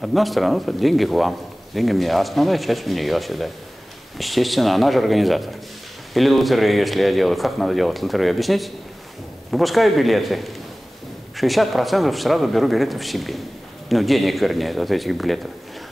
одна сторона, то деньги к вам, деньги мне, а основная часть у нее всегда. Естественно, она же организатор. Или лотерею, если я делаю. Как надо делать лотерею? Объяснить? Выпускаю билеты. 60% сразу беру билеты в себе. Ну, денег, вернее, от этих билетов.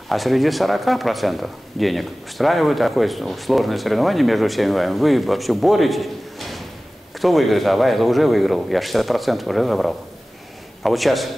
А среди 40% денег устраиваю такое сложное соревнование между всеми вами. Вы вообще боретесь. Кто выиграет? А я уже выиграл. Я 60% уже забрал. А вот сейчас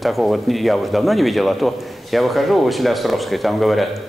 такого вот я уже давно не видел, а то я выхожу у Василия Островской, там говорят,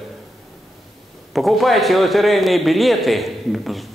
покупайте лотерейные билеты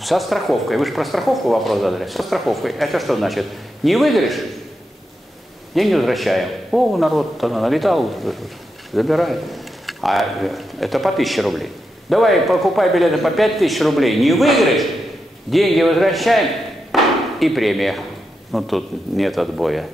со страховкой. Вы же про страховку вопрос задали. Со страховкой. Это что значит? Не выиграешь? Деньги возвращаем. О, народ налетал, забирает. А это по тысяче рублей. Давай, покупай билеты по пять тысяч рублей. Не выиграешь? Деньги возвращаем и премия. Ну, тут нет отбоя.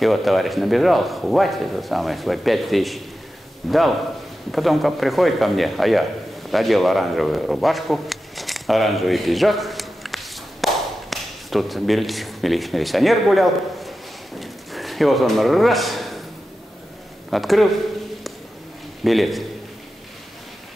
И вот товарищ набежал, хватит это самое, свои пять тысяч дал. Потом приходит ко мне, а я одел оранжевую рубашку, оранжевый пиджак. Тут милиционер гулял. И вот он раз, открыл билет.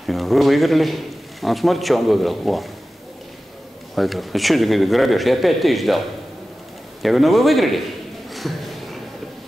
Вы выиграли. Он смотрит, что он выиграл. Во. Выиграл. А что ты говоришь, грабеж? Я пять тысяч дал. Я говорю, ну вы выиграли?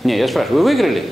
Не, я спрашиваю, вы выиграли?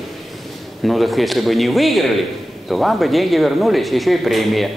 Ну так если бы не выиграли, то вам бы деньги вернулись, еще и премия.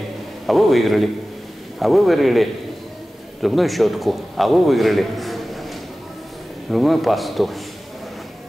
А вы выиграли. А вы выиграли зубную щетку, а вы выиграли зубную пасту,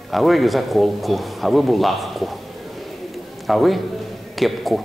а вы заколку, а вы булавку, а вы кепку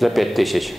за пять тысяч.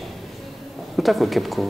Ну, такую кепку.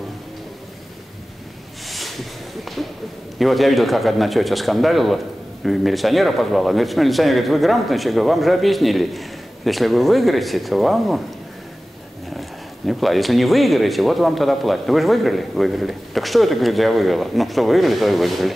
И вот я видел, как одна тетя скандалила, милиционера позвала. Милиционер говорит, вы грамотный человек, вам же объяснили, если вы выиграете, то вам не платят. Если не выиграете, вот вам тогда платят. Ну вы же выиграли? Выиграли. Так что это, говорит, я выиграла? Ну, что выиграли, то и выиграли.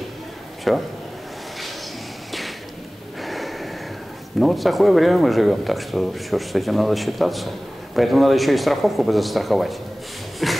Все. Ну, вот в такое время мы живем, так что что с этим надо считаться. Поэтому надо еще и страховку бы застраховать.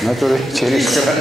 Но тоже через край.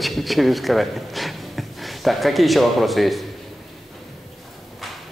Через край. Так, какие еще вопросы есть?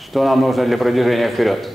Что нам нужно для продвижения вперед?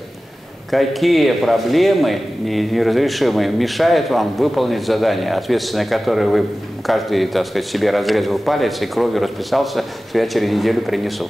Какие проблемы неразрешимые мешают вам выполнить задание, ответственное которое вы каждый, так сказать, себе разрезал палец и кровью расписался, что я через неделю принесу?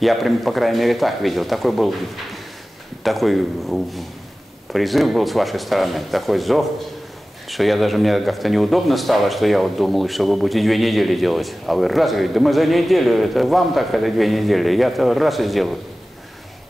Я, по крайней мере, так видел. Такой был, такой призыв был с вашей стороны, такой зов, что я даже, мне как-то неудобно стало, что я вот думал, что вы будете две недели делать. А вы раз говорите, да мы за неделю, это вам так это две недели, я-то раз и сделаю.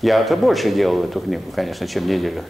Я-то больше делал эту книгу, конечно, чем неделю.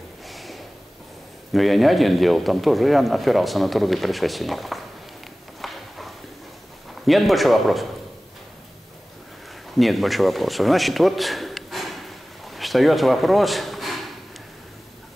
Но я не один делал, там тоже я опирался на труды предшественников. Нет больше вопросов? Нет больше вопросов. Значит, вот встает вопрос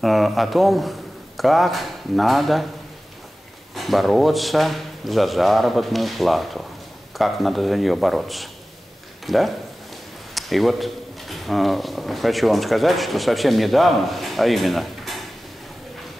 э, о том, как надо бороться за заработную плату. Как надо за нее бороться. Да? И вот хочу вам сказать, что совсем недавно, а именно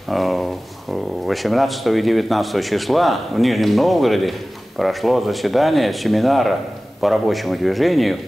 э, 18 и 19 числа в Нижнем Новгороде прошло заседание семинара по рабочему движению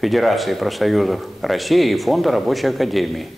Федерации профсоюзов России и Фонда рабочей академии.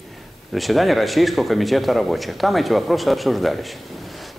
Заседание Российского комитета рабочих. Там эти вопросы обсуждались.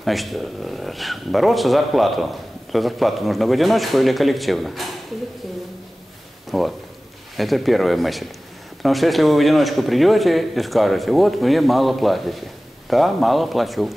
Значит, бороться за зарплату. За зарплату нужно в одиночку или коллективно? Коллективно. Вот. Это первая мысль. Потому что если вы в одиночку придете и скажете, вот мне мало платите. Да, мало плачу.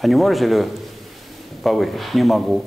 А не можете ли повысить? Не могу.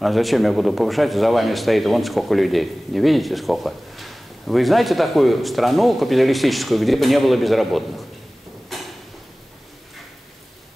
А зачем я буду повышать? За вами стоит вон сколько людей. Не видите сколько? Вы знаете такую страну капиталистическую, где бы не было безработных?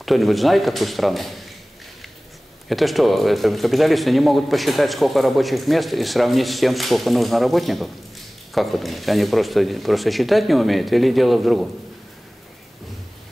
Кто-нибудь знает такую страну? Это что, это капиталисты не могут посчитать, сколько рабочих мест и сравнить с тем, сколько нужно работников? Как вы думаете? Они просто, просто считать не умеют или дело в другом?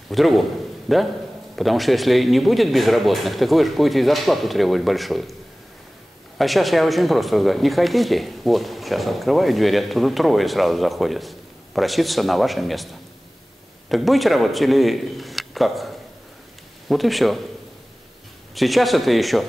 В другом, да? Потому что если не будет безработных, так вы же будете и зарплату требовать большую. А сейчас я очень просто говорю, не хотите? Вот, сейчас открываю дверь, оттуда трое сразу заходят. Проситься на ваше место. Так будете работать или как? Вот и все. Сейчас это еще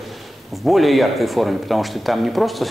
в более яркой форме, потому что там не просто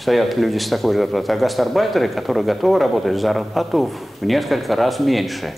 стоят люди с такой зарплатой, а гастарбайтеры, которые готовы работать за зарплату в несколько раз меньше.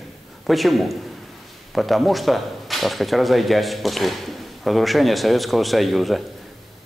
Почему? Потому что, так сказать, разойдясь после разрушения Советского Союза,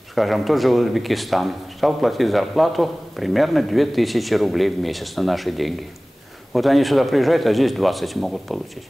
скажем, тот же Узбекистан стал платить зарплату примерно 2000 рублей в месяц на наши деньги. Вот они сюда приезжают, а здесь 20 могут получить.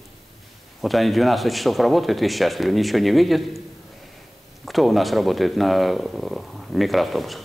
Вот они 12 часов работают и счастливы, ничего не видят. Кто у нас работает на э, микроавтобусах?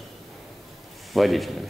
Водителями.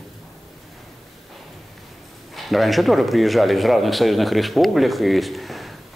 Раньше тоже приезжали из разных союзных республик, из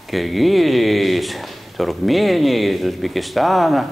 Киргизии, из Туркмении, из Узбекистана,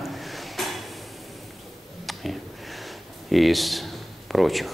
из прочих,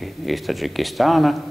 из Таджикистана.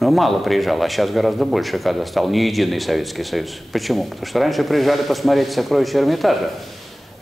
Но мало приезжало, а сейчас гораздо больше, когда стал не единый Советский Союз. Почему? Потому что раньше приезжали посмотреть сокровища Эрмитажа,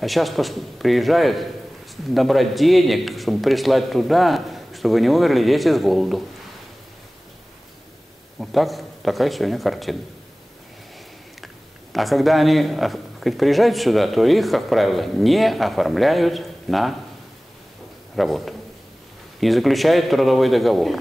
а сейчас приезжают набрать денег, чтобы прислать туда, чтобы не умерли дети с голоду. Вот так, такая сегодня картина. А когда они приезжают сюда, то их, как правило, не оформляют на работу. Не заключают трудовой договор.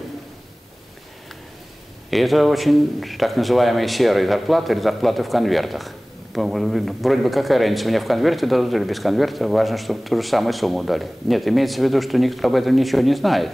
И это очень так называемые серые зарплаты или зарплаты в конвертах. Вроде бы какая разница, мне в конверте дадут или без конверта, важно, чтобы ту же самую сумму дали. Нет, имеется в виду, что никто об этом ничего не знает,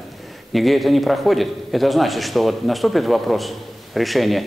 нигде это не проходит. Это значит, что вот наступит вопрос решения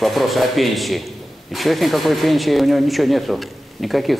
вопроса о пенсии, И человек никакой пенсии, у него ничего нету, никаких,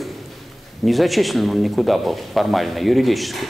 не зачислен он никуда был формально, юридически.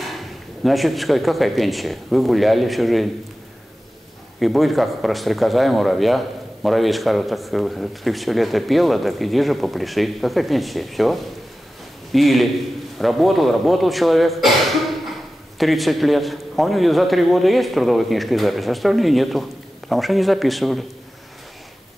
Значит, сказать, какая пенсия? Вы гуляли всю жизнь. И будет как про стрекоза и муравья. Муравей скажет, так э, ты все лето пела, так иди же попляши. Какая пенсия? Все. Или работал, работал человек 30 лет, а у него за три года есть трудовой книжки запись, остальные нету, потому что не записывали.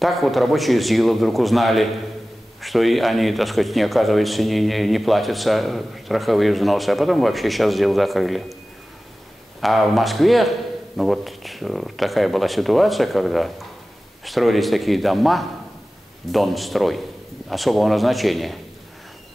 Так вот рабочие ЗИЛа вдруг узнали, что и они, так сказать, не оказывается, не, не, не платятся страховые взносы, а потом вообще сейчас ЗИЛ закрыли. А в Москве, ну вот э, такая была ситуация, когда строились такие дома, Донстрой, особого назначения.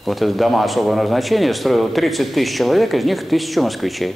Вот это дома особого назначения строил 30 тысяч человек, из них тысячу москвичей.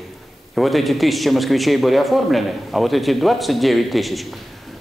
И вот эти тысячи москвичей были оформлены, а вот эти 29 тысяч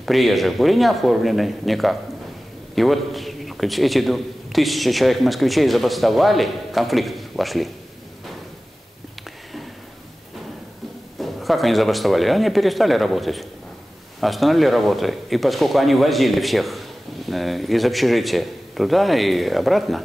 приезжих были не оформлены никак. И вот эти тысячи человек москвичей забастовали, конфликт вошли. Как они забастовали? Они перестали работать, остановили работу. И поскольку они возили всех э, из общежития туда и обратно,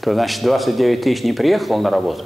то значит 29 тысяч не приехало на работу,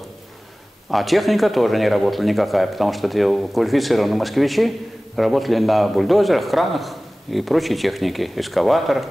а техника тоже не работала никакая, потому что квалифицированные москвичи работали на бульдозерах, кранах и прочей технике, эскаваторах,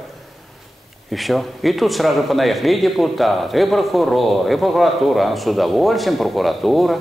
и все. И тут сразу понаехали и депутат, и прокурор, и прокуратура. А с удовольствием прокуратура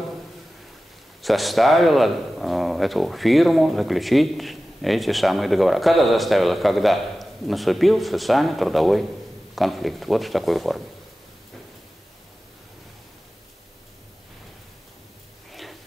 заставила э, эту фирму заключить эти самые договора. Когда заставила? Когда наступил социальный трудовой конфликт. Вот в такой форме.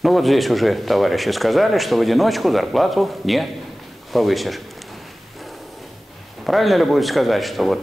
Ну вот здесь уже товарищи сказали, что в одиночку зарплату не повысишь. Правильно ли будет сказать, что, вот,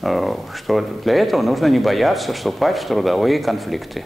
э, что для этого нужно не бояться вступать в трудовые конфликты?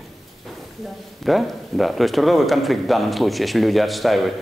Да. Да? Да. То есть трудовой конфликт в данном случае, если люди отстаивают,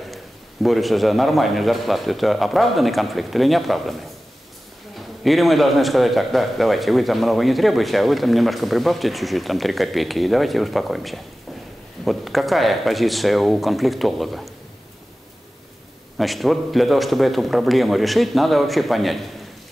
борются за нормальную зарплату, это оправданный конфликт или неоправданный? Или мы должны сказать так, да, давайте, вы там много не требуете, а вы там немножко прибавьте чуть-чуть, там 3 копейки, и давайте успокоимся. Вот какая позиция у конфликтолога? Значит, вот для того, чтобы эту проблему решить, надо вообще понять,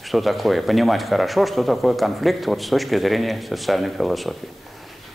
что такое, понимать хорошо, что такое конфликт вот с точки зрения социальной философии.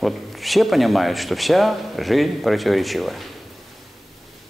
Вот все понимают, что вся жизнь противоречивая.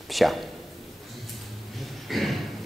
Вся.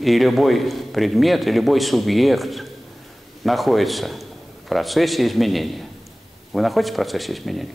И любой предмет, и любой субъект находится в процессе изменения. Вы находитесь в процессе изменения?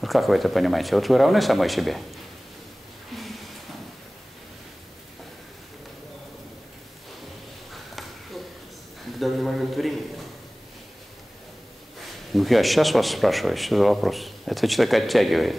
Вот как вы это понимаете? Вот вы равны самой себе? В данный момент времени. Ну, я сейчас вас спрашиваю, что за вопрос? Это человек оттягивает.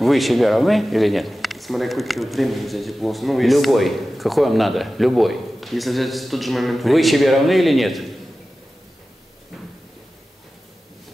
Вы себе равны или нет? Смотря какой времени взять и. Ну, если, Любой. Какой вам надо? Любой. Если взять тот же момент Вы времени. себе равны или нет?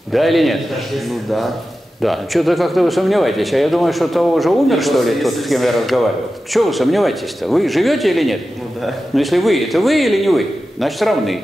Да или нет? Ну да. Да, что-то как-то вы сомневаетесь. А я думаю, что того уже умер, Нет, что ли, тот, с кем я разговаривал. Чего вы сомневаетесь-то? Вы живете или нет? Ну да. Ну, если вы, это вы или не вы? Значит, равны.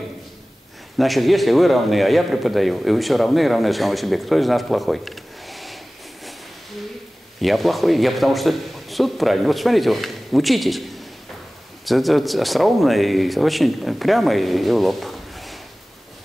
Значит, если вы равны, а я преподаю, и вы все равны и равны самому себе, кто из нас плохой? Я плохой. Я потому что суд правильно. Вот смотрите, вот, учитесь. Это, остроумно и очень прямо и, и в лоб.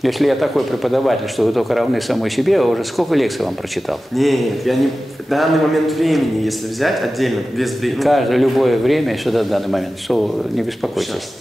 Если я такой преподаватель, что вы только равны самой себе, я уже сколько лекций вам прочитал? Нет, я не... В данный момент времени, если взять отдельно, без времени... Каждое любое время, сюда в данный момент, что не беспокойтесь. Сейчас.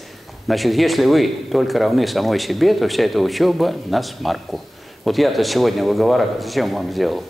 Значит, если вы только равны самой себе, то вся эта учеба на смарку. Вот я-то сегодня в оговорах зачем вам сделал?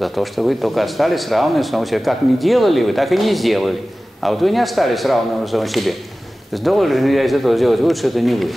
За то, что вы только остались равны самому себе. Как не делали вы, так и не сделали. А вот вы не остались равными самому себе. Должен ли я из этого сделать вывод, что это не вы?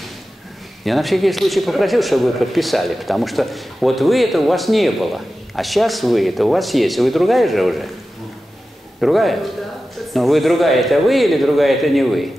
Я на всякий случай попросил, чтобы вы подписали, потому что вот вы это у вас не было, а сейчас вы это у вас есть. Вы другая же уже? Другая? Но вы другая это вы или другая это не вы?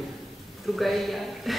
Другая я.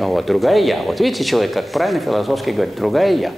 Ну Вот, другая я. Вот видите, человек, как правильно философски говорит, другая я.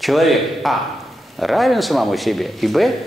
Человек А равен самому себе, и Б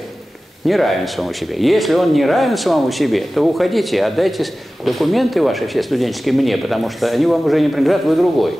не равен самому себе. Если он не равен самому себе, то уходите, отдайте документы ваши все студенческие мне, потому что они вам уже не принадлежат, вы другой.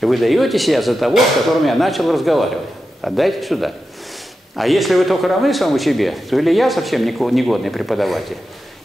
И вы даете себя за того, с которым я начал разговаривать. Отдайте сюда. А если вы только равны самому себе, то или я совсем негодный преподаватель,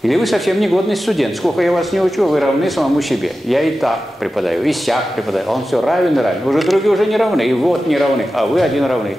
Или вы совсем негодный студент. Сколько я вас не учу, вы равны самому себе. Я и так преподаю, и сяк преподаю. Он все равен и равен. Уже другие уже не равны, и вот не равны, а вы один равны.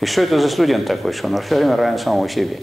И что это за студент такой, что он все время равен самому себе?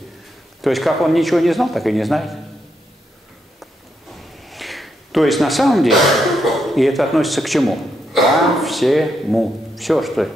То есть, как он ничего не знал, так и не знает. То есть, на самом деле, и это относится к чему? Ко всему. Все, что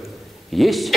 есть,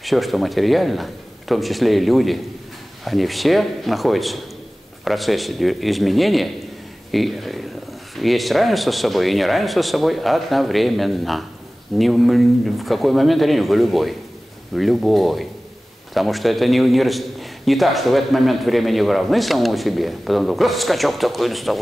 все, что материально, в том числе и люди, они все находятся в процессе изменения, и есть равенство с собой и неравенство с собой одновременно. Не в, в какой момент времени, в любой. Любой. Потому что это не, не, не так, что в этот момент времени вы равны самому себе, потом вдруг скачок такой стал,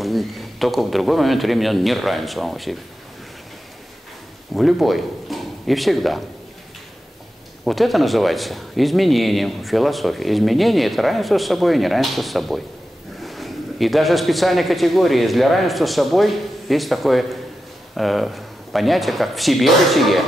только в другой момент времени он не равен самому себе. В любой. И всегда. Вот это называется изменением философии. Изменение – это равенство с собой и неравенство с собой. И даже специальной категории есть для равенства с собой есть такое э, понятие, как в себе бытие.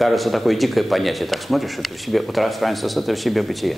Кажется, такое дикое понятие. Так смотришь, это в себе, вот раз равенство с это в себе бытие.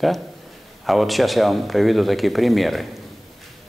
Да? А вот сейчас я вам приведу такие примеры.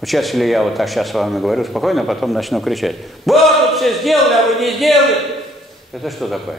Сейчас или я вот так сейчас с вами говорю спокойно, а потом начну кричать. Вот, все сделали, а вы не сделали. Это что такое?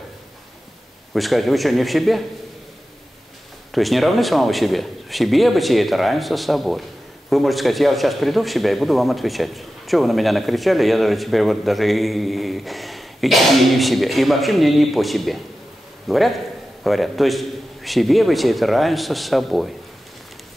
Вы скажете, вы что, не в себе? То есть не равны самому себе? В себе бытие – это равенство с собой. Вы можете сказать, я вот сейчас приду в себя и буду вам отвечать. Что вы на меня накричали, я даже теперь вот даже и, и, не в себе. И вообще мне не по себе. Говорят? Говорят. То есть в себе бытие – это равенство с собой.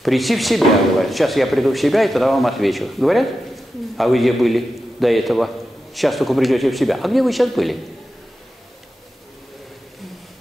Прийти в себя, говорят. Сейчас я приду в себя и тогда вам отвечу. Говорят? А вы где были до этого? Сейчас только придете в себя. А где вы сейчас были?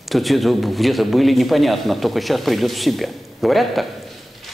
Тут где-то были непонятно, только сейчас придет в себя. Говорят так?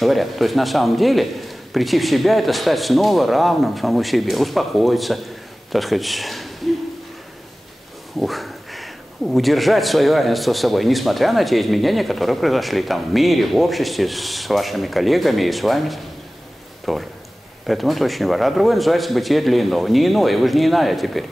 Говорят. То есть на самом деле прийти в себя – это стать снова равным самому себе, успокоиться, так сказать, удержать свое равенство с собой, несмотря на те изменения, которые произошли там в мире, в обществе, с вашими коллегами и с вами тоже. Поэтому это очень важно. А другое называется бытие для иного. Не иное, вы же не иная теперь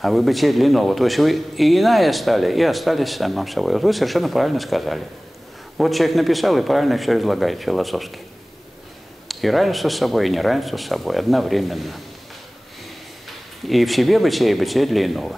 а вы бытие для иного. То есть вы и иная стали, и остались самым собой. Вот вы совершенно правильно сказали. Вот человек написал и правильно все излагает философски. И равенство с собой, и неравенство с собой одновременно. И в себе бытие, и бытие для иного.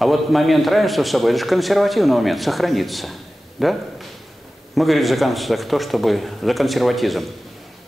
А вот момент равенства с собой, это же консервативный момент, сохраниться. Да? Мы говорим за, то, чтобы за консерватизм.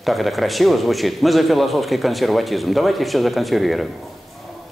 Так это красиво звучит. Мы за философский консерватизм. Давайте все законсервируем.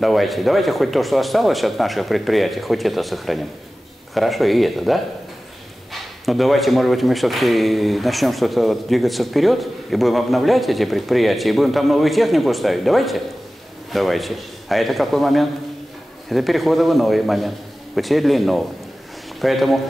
Давайте, давайте хоть то, что осталось от наших предприятий, хоть это сохраним. Хорошо, и это, да? Но давайте, может быть, мы все-таки начнем что-то вот двигаться вперед и будем обновлять эти предприятия, и будем там новую технику ставить. Давайте? Давайте. А это какой момент? Это перехода в иной момент. Бытие для иного. Поэтому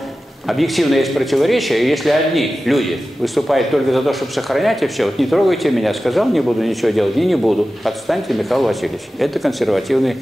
Объективно есть противоречия, и если одни люди выступают только за то, чтобы сохранять и все, вот не трогайте меня, сказал, не буду ничего делать, и не буду, отстаньте, Михаил Васильевич. Это консервативная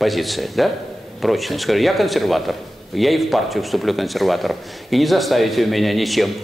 позиция, да? Прочная. Скажу, я консерватор, я и в партию вступлю консерватором, и не заставите меня ничем.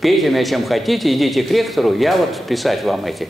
Пейте меня чем хотите, идите к ректору, я вот писать вам эти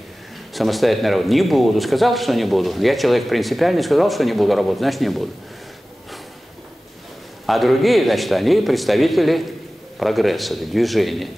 самостоятельные работы. Не буду. Сказал, что не буду. Я человек принципиальный, сказал, что не буду работать, значит не буду. А другие, значит, они представители прогресса, движения.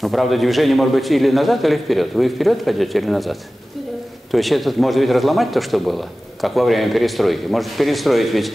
Но, правда, движение может быть или назад, или вперед. Вы вперед пойдете или назад? Вперед. То есть этот может ведь разломать то, что было, как во время перестройки. Может перестроить ведь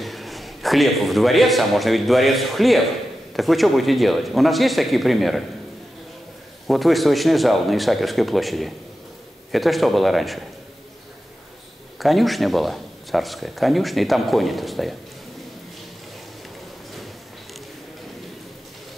хлеб в дворец, а можно ведь дворец в хлеб. Так вы что будете делать? У нас есть такие примеры? Вот выставочный зал на Исаакиевской площади. Это что было раньше? Конюшня была царская, конюшня, и там кони-то стоят.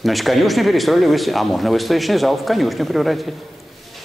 Значит, конюшню перестроили, в... а можно выставочный зал в конюшню превратить.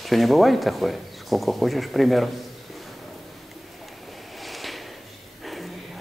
Что, не бывает такое? Сколько хочешь примеров.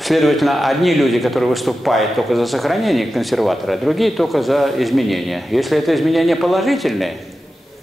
Следовательно, одни люди, которые выступают только за сохранение консерватора, а другие только за изменения. Если это изменения положительные,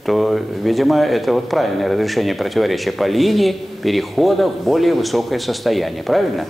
то, видимо, это вот правильное разрешение противоречия по линии перехода в более высокое состояние. Правильно?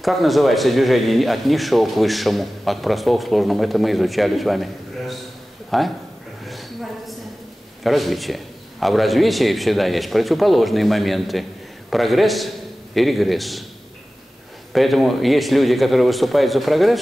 Как называется движение от низшего к высшему, от простого к сложному? Это мы изучали с вами. А? Развитие. А в развитии всегда есть противоположные моменты. Прогресс и регресс. Поэтому есть люди, которые выступают за прогресс,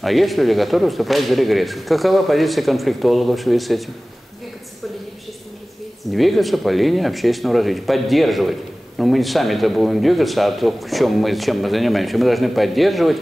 а есть люди, которые выступают за регресс. Какова позиция конфликтологов в связи с этим? Двигаться по линии общественного развития. Двигаться по линии общественного развития, поддерживать. Ну, мы не сами-то будем двигаться, а то, чем мы, чем мы занимаемся. Мы должны поддерживать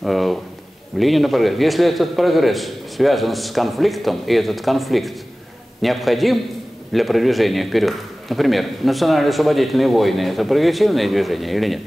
э, линию на прогресс. Если этот прогресс связан с конфликтом, и этот конфликт необходим для продвижения вперед, например, национально-освободительные войны – это прогрессивное движение или нет?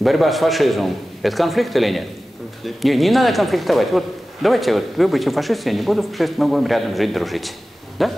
Борьба с фашизмом – это конфликт или нет? Конфликт. Не, не надо конфликтовать. Вот давайте, вот вы будете фашистом, я не буду фашистом, мы будем рядом жить, дружить. Да?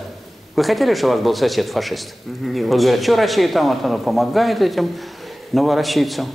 Вы хотели, чтобы у вас был сосед фашист? Не Вот очень. говорят, что Россия там вот она помогает этим новороссийцам.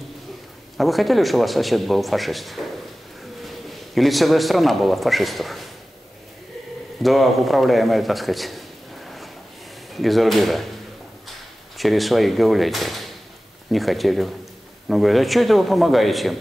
А вы хотели, чтобы у вас сосед был фашист? Или целая страна была фашистов? Да, управляемая, так сказать, из-за рубежа. Через своих гауляйтеров. Не хотели вы. Ну, говорят, а что это вы помогаете им?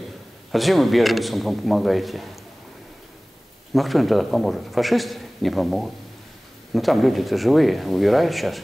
А зачем вы беженцам пом- помогаете? Ну, а кто им тогда поможет? Фашисты не помогут. Ну, там люди-то живые, убирают сейчас.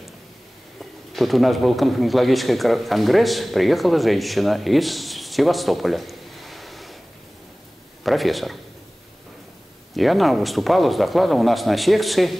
Тут у нас был конфликтологический конгресс, приехала женщина из Севастополя, профессор. И она выступала с докладом у нас на секции,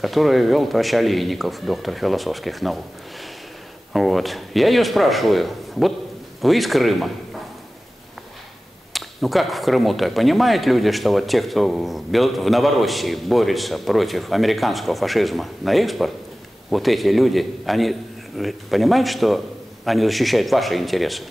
которую вел товарищ Олейников, доктор философских наук. Вот. Я ее спрашиваю, вот вы из Крыма. Ну как в Крыму-то? Понимают люди, что вот те, кто в, Новороссии борется против американского фашизма на экспорт, вот эти люди, они понимают, что они защищают ваши интересы?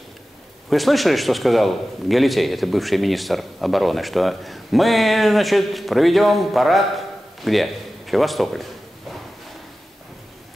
Вы слышали, что сказал Гелитей, это бывший министр обороны, что мы, значит, проведем парад где? В Севастополе.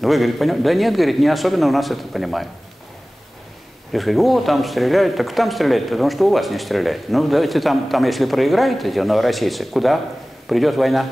Вы, говорит, понимаете? Да нет, говорит, не особенно у нас это понимают. Я говорю, о, там стреляют, так там стреляют, потому что у вас не стреляют. Ну, давайте там, там если проиграют эти новороссийцы, куда придет война?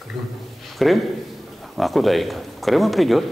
Крым. В Крым? А куда и В Крым и придет.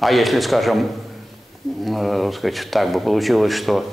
А если, скажем, э, сказать, так бы получилось, что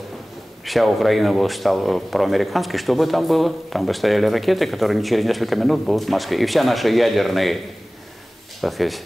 вся Украина была, стала проамериканской, что бы там было? Там бы стояли ракеты, которые через несколько минут будут в Москве. И вся наша ядерные, так сказать,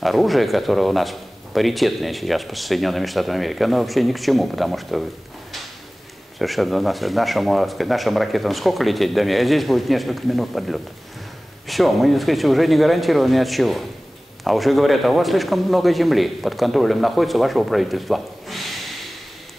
оружие, которое у нас паритетное сейчас по Соединенными Штатами Америки, оно вообще ни к чему, потому что совершенно нас, нашему, сказать, нашим ракетам сколько лететь до мира, а здесь будет несколько минут подлета. Все, мы, так сказать, уже не гарантированы ни от чего. А уже говорят, а у вас слишком много земли под контролем находится вашего правительства.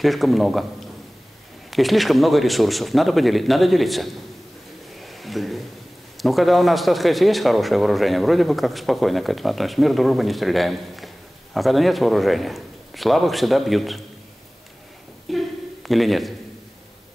Слишком много. И слишком много ресурсов. Надо поделить, надо делиться. Да. Ну, когда у нас, так сказать, есть хорошее вооружение, вроде бы как спокойно к этому относимся. Мир, дружба, не стреляем. А когда нет вооружения, слабых всегда бьют. Или нет?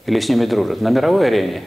Или с ними дружат? На мировой арене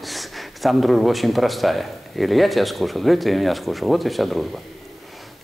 там дружба очень простая. Или я тебя скушал, или ты меня скушал. Вот и вся дружба.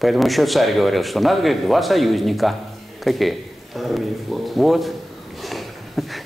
Поэтому еще царь говорил, что надо, говорит, два союзника. Какие? Армия и флот. Вот.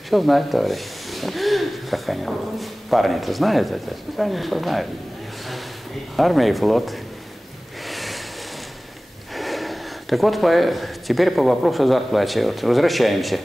Все знают, товарищ. Как они. Парни-то знают это? Они все знают. Армия и флот. Так вот, по- теперь по вопросу зарплаты. Вот возвращаемся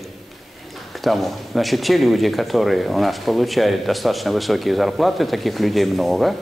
к тому. Значит, те люди, которые у нас получают достаточно высокие зарплаты, таких людей много.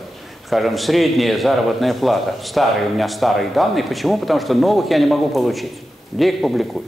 Скажем, средняя заработная плата, старые, у меня старые данные. Почему? Потому что новых я не могу получить. Где их публикуют?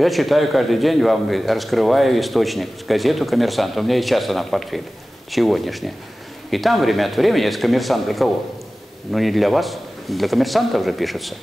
Я читаю каждый день, вам раскрываю источник, газету «Коммерсант». У меня и сейчас она в портфеле, сегодняшняя. И там время от времени, это «Коммерсант» для кого? Ну, не для вас, для коммерсантов же пишется.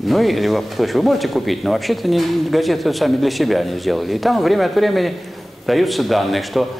Ну, и, то есть вы можете купить, но вообще-то газеты сами для себя они сделали. И там время от времени даются данные, что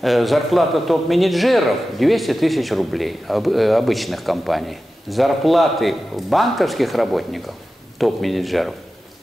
э, зарплата топ-менеджеров 200 тысяч рублей э, обычных компаний. Зарплаты банковских работников, топ-менеджеров,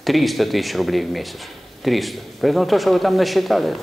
300 тысяч рублей в месяц. 300. Поэтому то, что вы там насчитали.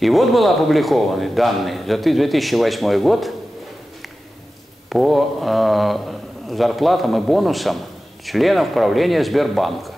И вот были опубликованы данные за 2008 год по э, зарплатам и бонусам членов правления Сбербанка.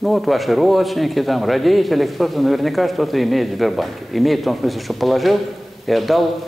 Ну вот ваши родственники, там, родители, кто-то наверняка что-то имеет в Сбербанке. Имеет в том смысле, что положил и отдал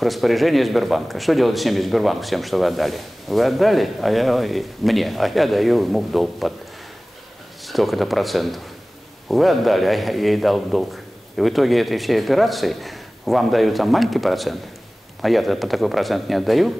распоряжение Сбербанка. Что делает с ними Сбербанк, с тем, что вы отдали? Вы отдали, а я мне, а я даю ему в долг под столько-то процентов. Вы отдали, а я ей дал в долг. И в итоге этой всей операции вам дают там маленький процент, а я-то по такой процент не отдаю.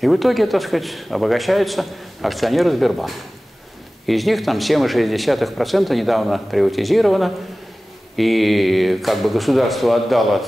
И в итоге, так сказать, обогащаются акционеры Сбербанка. Из них там 7,6% недавно приватизировано, и как бы государство отдало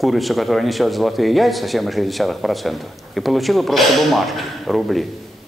курицу, которая несет золотые яйца, 7,6%, и получило просто бумажки, рубли.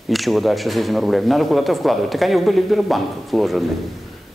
И чего дальше с этими рублями? Надо куда-то вкладывать. Так они были в Сбербанк вложены.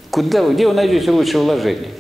Куда вы, где вы найдете лучшее вложение?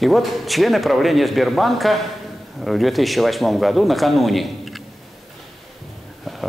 И вот члены правления Сбербанка в 2008 году, накануне, э,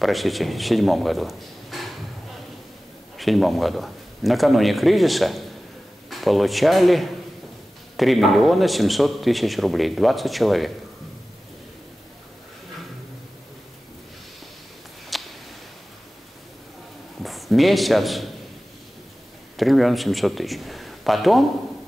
простите, в седьмом году, в седьмом году, накануне кризиса получали 3 миллиона 700 тысяч рублей, 20 человек. В месяц 3 миллиона 700 тысяч. Потом,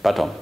потом,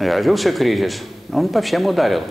родился кризис, он по всем ударил.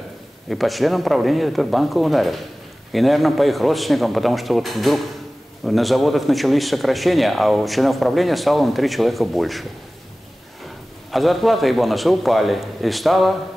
И по членам правления Сбербанка ударил. И, наверное, по их родственникам, потому что вот вдруг на заводах начались сокращения, а у членов правления стало на три человека больше. А зарплата и бонусы упали, и стало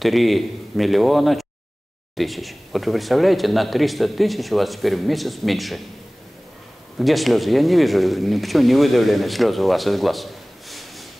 3 миллиона тысяч. Вот вы представляете, на 300 тысяч у вас теперь в месяц меньше. Где слезы? Я не вижу, почему не выдавлены слезы у вас из глаз.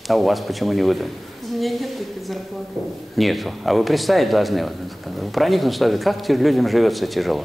А у вас почему не выдавлены? У меня нет такой зарплаты. Нету. А вы представить должны, вот, проникнуться, как людям живется тяжело.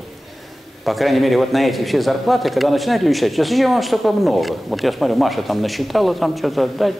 По крайней мере, вот на эти все зарплаты, когда начинают люди считать, зачем вам столько много? Вот я смотрю, Маша там насчитала там что-то, да,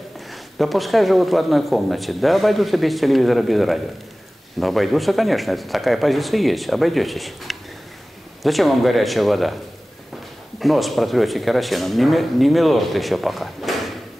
да пускай живут в одной комнате, да обойдутся без телевизора, без радио. Но обойдутся, конечно, это такая позиция есть, обойдетесь. Зачем вам горячая вода? Нос протрете керосином, не, не милорд еще пока.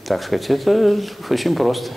Так сказать, это очень просто.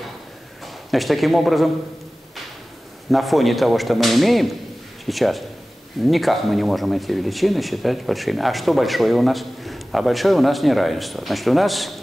Значит, таким образом, на фоне того, что мы имеем сейчас, никак мы не можем эти величины считать большими. А что большое у нас? А большое у нас неравенство. Значит, у нас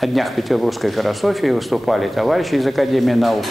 на днях петербургской философии выступали товарищи из Академии наук,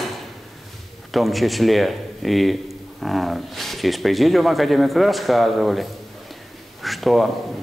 в том числе и э, из президиума Академии, рассказывали, что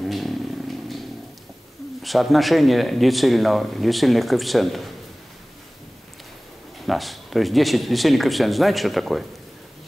соотношение децильных коэффициентов нас, то есть 10 децильный коэффициент, знаете, что такое?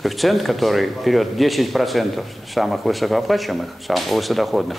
Коэффициент, который берет 10% самых высокооплачиваемых, самых высокодоходных,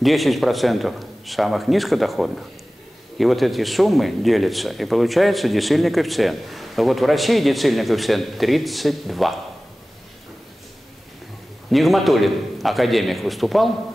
10% самых низкодоходных, и вот эти суммы делятся, и получается децильный коэффициент. Но вот в России децильный коэффициент 32. Нигматулин, академик, выступал,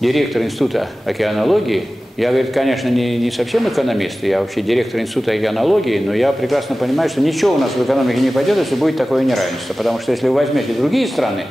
директор Института океанологии. Я, говорит, конечно, не, не совсем экономист, я вообще директор Института океанологии, но я прекрасно понимаю, что ничего у нас в экономике не пойдет, если будет такое неравенство. Потому что если вы возьмете другие страны,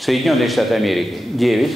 Соединенные Штаты Америки 9,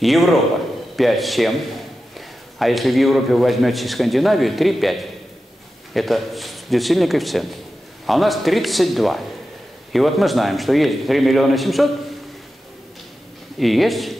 Европа 5-7, а если в Европе возьмете Скандинавию, 3-5. Это децильный коэффициент. А у нас 32. И вот мы знаем, что есть 3 миллиона 700 и есть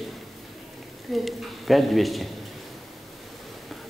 5 200.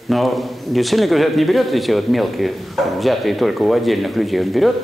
Но децильный коэффициент не берет эти вот мелкие, взятые только у отдельных людей, он берет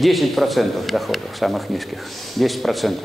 10% доходов самых низких, 10%.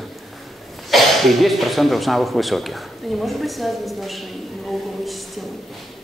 И 10% самых высоких. Это не может быть связано с нашей налоговой системой?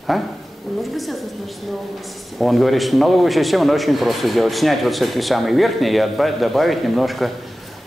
А? Может быть связано с нашей налоговой системой? Он говорит, что налоговую систему надо очень просто сделать. Снять вот с этой самой верхней и добавить немножко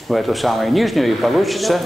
в эту самую нижнюю, и получится...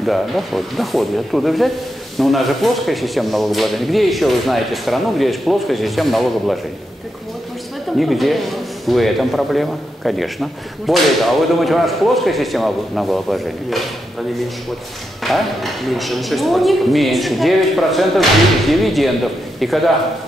Да, доход. Доходы оттуда взять. Но у нас же плоская система налогообложения. Где еще вы знаете страну, где есть плоская система налогообложения? Так вот, может, в этом Нигде. проблема? В этом проблема, конечно. Более того, а вы думаете, у нас плоская система налогообложения? Нет, они меньше платят. А? Меньше, на 6 Ну, Меньше, 9% див- дивидендов. И когда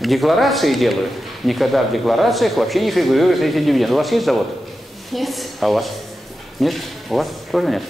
декларации делают, никогда в декларациях вообще не фигурируют эти дивиденды. У вас есть завод? Нет. А у вас? Нет? У вас тоже нет?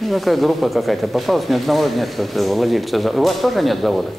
Ну, такая группа какая-то попалась, ни одного нет вот, владельца завода. У вас тоже нет завода?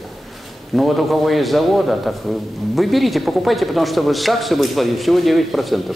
Ну вот у кого есть завода, так вы, вы берите, покупайте, потому что вы с акции будете платить всего 9%.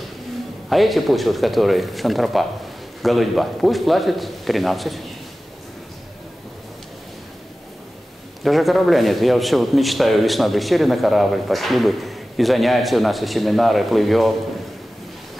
А эти пусть, вот, которые шантропа, голудьба, пусть платят 13%. Даже корабля нет. Я все вот мечтаю, весна бы сели на корабль, пошли бы и занятия у нас, и семинары, плывем.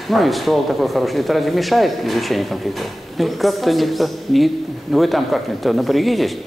Ну и стол такой хороший. Это разве мешает изучению компьютера? Ну, Как-то никто... Не, вы там как-нибудь напрягитесь,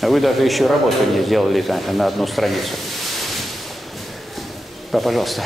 а вы даже еще работу не сделали на одну страницу. Да, пожалуйста.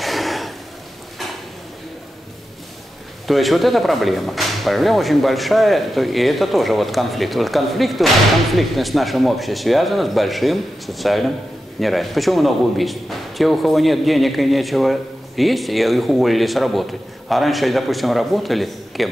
То есть вот эта проблема. Проблема очень большая, и это тоже вот конфликт. Вот конфликт, конфликтность в нашем обществе связана с большим социальным неравенством. Почему много убийств? Те, у кого нет денег и нечего есть, их уволили с работы. А раньше, допустим, работали кем?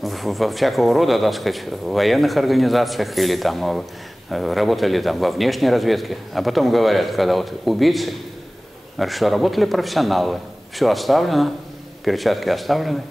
Во всякого рода, так сказать, военных организациях или там э, работали там во внешней разведке. А потом говорят, когда вот убийцы, что работали профессионалы. Все оставлено, перчатки оставлены,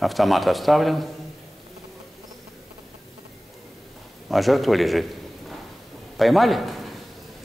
автомат оставлен, а жертва лежит. Поймали?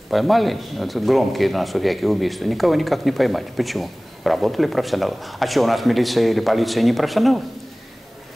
Поймали? Это громкие у нас всякие убийства. Никого никак не поймать. Почему? Работали профессионалы. А что, у нас милиция или полиция не профессионалы?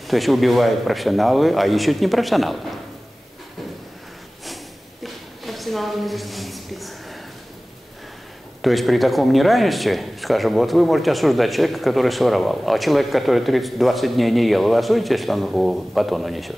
То есть убивают профессионалы, а ищут не профессионалы. Профессионалы не за что не цепиться. То есть при таком неравенстве, скажем, вот вы можете осуждать человека, который своровал, а человек, который 30, 20 дней не ел, вы осудите, если он батон унесет?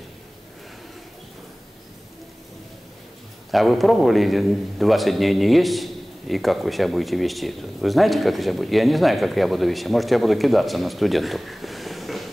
А вы пробовали 20 дней не есть, и как вы себя будете вести? Вы знаете, как вы себя будете? Я не знаю, как я буду вести. Может, я буду кидаться на студентов.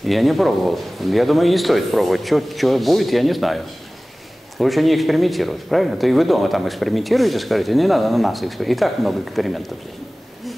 Я не пробовал. Я думаю, не стоит пробовать. Что будет, я не знаю. Лучше не экспериментировать, правильно? То и вы дома там экспериментируете, скажите, не надо на нас экспериментировать. И так много экспериментов здесь.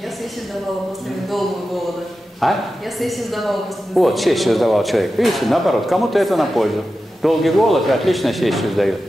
Я сессию сдавала после долгого голода. А? Я сессию сдавала после Вот, сессию сдавал человек. Видите, наоборот, кому-то это на пользу. Долгий голод и отлично сессию сдает.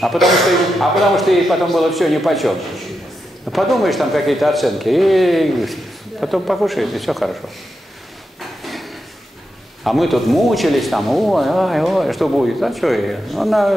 А потому что, а потому что ей потом было все нипочем. Ну, Подумаешь, там какие-то оценки, и потом покушает, и все хорошо. А мы тут мучились, там, ой, ой, ой, что будет? А что ее? Она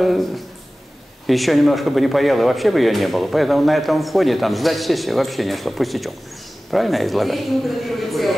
еще немножко бы не поела, и вообще бы ее не было. Поэтому на этом фоне там сдать сессию вообще не шло, пустячок. Правильно я излагаю?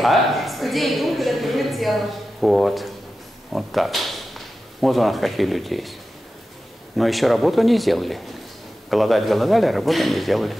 А? Когда прилетело. Вот. Вот так. Вот у нас какие люди есть. Но еще работу не сделали. Голодать голодали, а работу не сделали.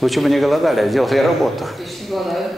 Лучше бы не голодали, а сделали работу. Есть голодают.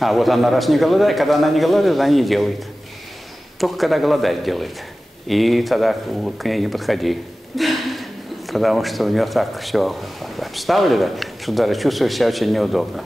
А вот она раз не голодает, когда она не голодает, она не делает. Только когда голодает, делает. И тогда к ней не подходи. Потому что у нее так все обставлено, что даже чувствуешь себя очень неудобно.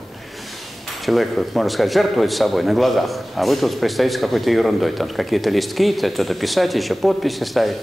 Человек, можно сказать, жертвует собой на глазах, а вы тут предстоите с какой-то ерундой. Там какие-то листки, что-то писать, еще подписи ставить.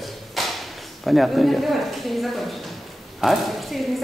Понятное Ну, не не закончено. А? Что не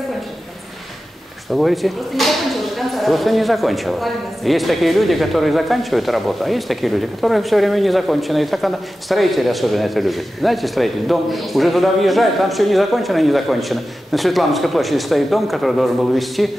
говорите? Просто не закончил до конца. Просто не закончила. Есть такие люди, которые заканчивают работу, а есть такие люди, которые все время не закончены. И так она, строители особенно это любят. Знаете, строитель, дом уже туда въезжает, там все не закончено, не закончено. На Светлановской площади стоит дом, который должен был вести,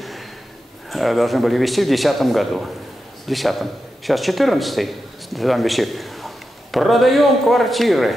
э, должны были вести в 2010 году. В 10 Сейчас 14 там висит. Продаем квартиры.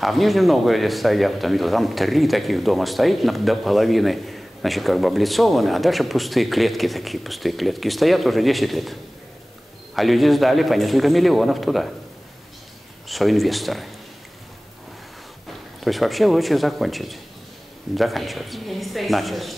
А в Нижнем Новгороде стоят, там, видел, там три таких дома стоит на, до половины, значит, как бы облицованы, а дальше пустые клетки такие, пустые клетки. И стоят уже 10 лет. А люди сдали по несколько миллионов туда. Соинвесторы. То есть вообще лучше закончить. Заканчивать. Начать.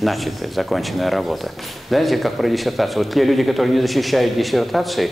Начатая, законченная работа. Знаете, как про диссертацию? Вот те люди, которые не защищают диссертации,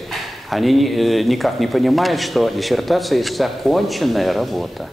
они ни- э, никак не понимают, что диссертация законченная работа.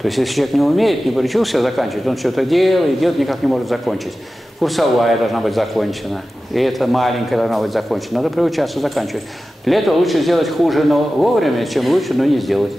То есть, если человек не умеет, не приучился заканчивать, он что-то делает, делает, никак не может закончить. Курсовая должна быть закончена, и это маленькая должна быть закончена. Надо приучаться заканчивать. Для этого лучше сделать хуже, но вовремя, чем лучше, но не сделать.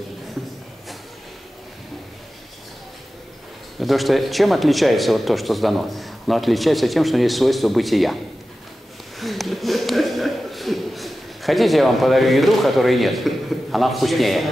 Потому что чем отличается вот то, что сдано? Оно отличается тем, что есть свойство бытия. Хотите, я вам подарю еду, которой нет? Она вкуснее.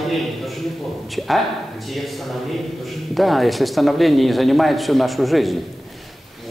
А? Антиет становление тоже Да, если становление не занимает всю нашу жизнь.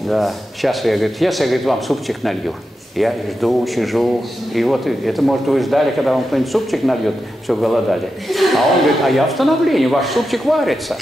Да. Сейчас я, говорит, сейчас я, говорит, вам супчик налью. Я жду, сижу. И вот и- это, может, вы ждали, когда вам кто-нибудь супчик нальет, все голодали. А он говорит, а я в становлении, ваш супчик варится.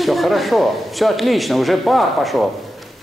Все хорошо, все отлично, уже пар пошел.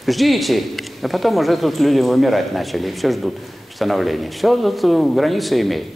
Ждите. А потом уже тут люди вымирать начали, все ждут становления. Все тут э, границы имеет.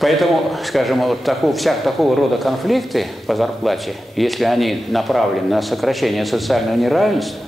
Поэтому, скажем, вот такого, вся, такого рода конфликты по зарплате, если они направлены на сокращение социального неравенства,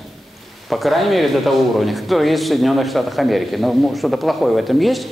по крайней мере до того уровня, который есть в Соединенных Штатах Америки, но что-то плохое в этом есть,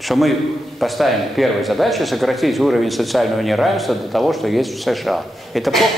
что мы поставим первой задачей сократить уровень социального неравенства до того, что есть в США. Это плохо?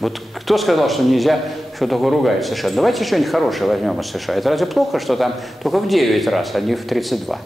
Вот кто сказал, что нельзя что только ругают США. Давайте что-нибудь хорошее возьмем из США. Это разве плохо, что там только в 9 раз, а не в 32?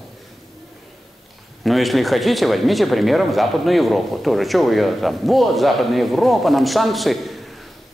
Но если хотите, возьмите примером Западную Европу. Тоже, что вы ее там, вот, Западная Европа, нам санкции.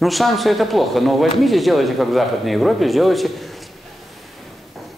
Ну, санкции это плохо, но возьмите, сделайте как в Западной Европе, сделайте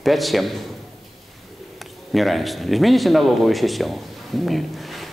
5-7 неравенства. Измените налоговую систему.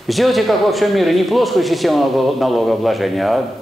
Сделайте, как во всем мире, не плоскую систему налогообложения, а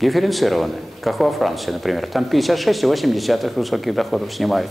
дифференцированную, как во Франции, например. Там 56,8 высоких доходов снимают.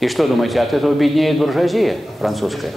И что думаете, от этого беднеет буржуазия французская?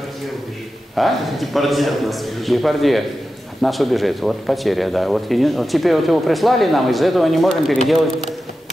А? Депардье от нас убежит. Депардье от нас убежит. Вот потеря, да. Вот, еди- вот теперь вот его прислали нам, из-за этого не можем переделать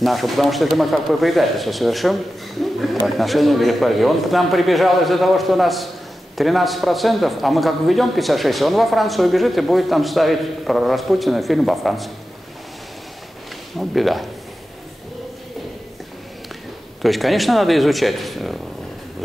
нашу, потому что это мы как бы предательство совершим по отношению к Депардье. Он к нам прибежал из-за того, что у нас 13%, а мы как введем 56, он во Францию убежит и будет там ставить про Распутина фильм во Франции. Ну, беда. То есть, конечно, надо изучать э,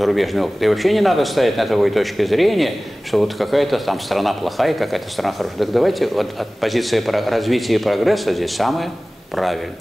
зарубежный опыт. И вообще не надо ставить на такой точке зрения, что вот какая-то там страна плохая, какая-то страна хорошая. Так давайте, вот от позиции развития и прогресса здесь самое правильное.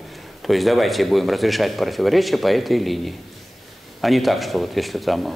То есть давайте будем разрешать противоречия по этой линии. А не так, что вот если там, э,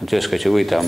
ну, так сказать, вы там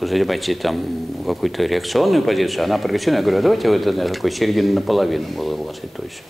э, занимаете там какую-то реакционную позицию, она прогрессивная, я говорю, а давайте вот это такой середина наполовину было у вас, то есть.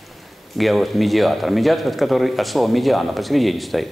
Я вот медиатор. Медиатор, который от слова медиана посередине стоит.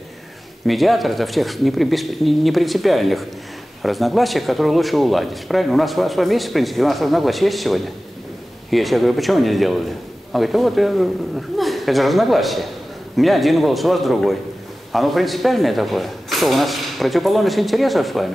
Медиатор это в тех непринципиальных разногласиях, которые лучше уладить. Правильно? У нас с вами есть, принципе, у нас разногласия есть сегодня? Есть. Я говорю, почему не сделали? Он говорит, «Ну вот, э, это же разногласие. У меня один голос, у вас другой. Оно принципиальное такое. Что, у нас противоположность интересов с вами?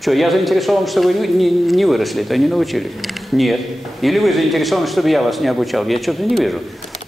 Что, я заинтересован, что вы не, не- выросли, это не научились? Нет. Или вы заинтересованы, чтобы я вас не обучал? Я что-то не вижу.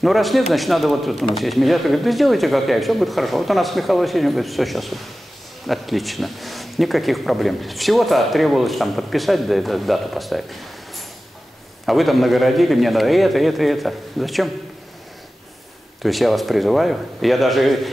Ну, раз нет, значит, надо вот тут у нас есть медиатор, говорит, да сделайте, как я, и все будет хорошо. Вот у нас Михаил Васильевич говорит, все, сейчас вот, отлично, никаких проблем. Всего-то требовалось там подписать, да, это, дату поставить. А вы там нагородили, мне надо это, это, это. Зачем? То есть я вас призываю. Я даже,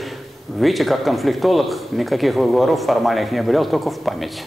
видите, как конфликтолог, никаких выговоров формальных не обрел, только в память.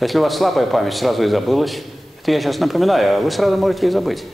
Если у вас слабая память, сразу и забылась. Это я сейчас напоминаю, а вы сразу можете и забыть.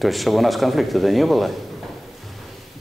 То есть, чтобы у нас конфликта-то не было.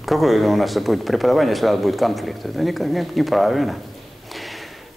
Какое у нас будет преподавание, если у нас будет конфликт? Это никак не- неправильно.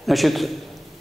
Значит,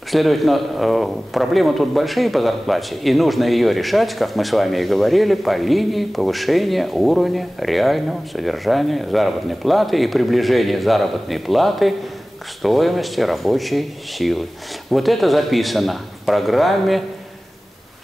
следовательно, э, проблемы тут большие по зарплате, и нужно ее решать, как мы с вами и говорили, по линии повышения уровня реального содержания заработной платы и приближения заработной платы к стоимости рабочей силы. Вот это записано в программе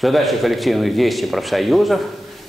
задачи коллективных действий профсоюзов,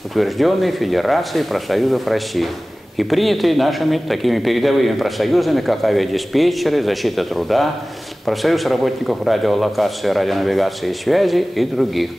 утвержденной Федерацией профсоюзов России и принятые нашими такими передовыми профсоюзами, как авиадиспетчеры, защита труда, профсоюз работников радиолокации, радионавигации и связи и других.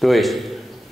То есть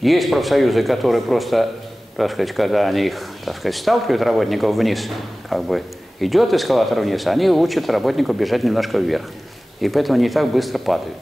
есть профсоюзы, которые просто, так сказать, когда они их, так сказать, сталкивают работников вниз, как бы идет эскалатор вниз, они учат работников бежать немножко вверх. И поэтому они так быстро падают.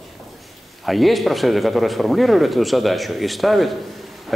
А есть профсоюзы, которые сформулировали эту задачу и ставят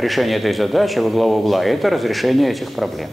решение этой задачи во главу угла. Это разрешение этих проблем.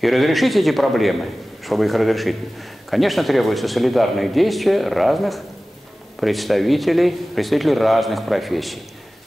И разрешить эти проблемы, чтобы их разрешить, конечно, требуются солидарные действия разных представителей, представителей разных профессий.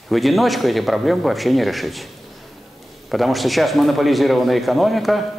В одиночку эти проблемы вообще не решить. Потому что сейчас монополизированная экономика,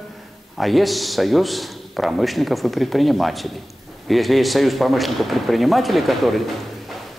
а есть союз промышленников и предпринимателей. И если есть союз промышленников и предпринимателей, который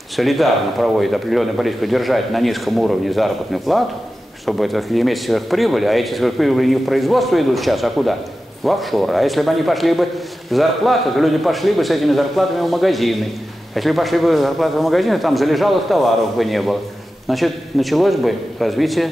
солидарно проводит определенную политику держать на низком уровне заработную плату, чтобы это иметь сверхприбыли, а эти сверхприбыли не в производство идут сейчас, а куда? В офшор. А если бы они пошли бы в зарплату, то люди пошли бы с этими зарплатами в магазины. А если бы пошли бы зарплаты в магазины, там залежалых товаров бы не было. Значит, началось бы развитие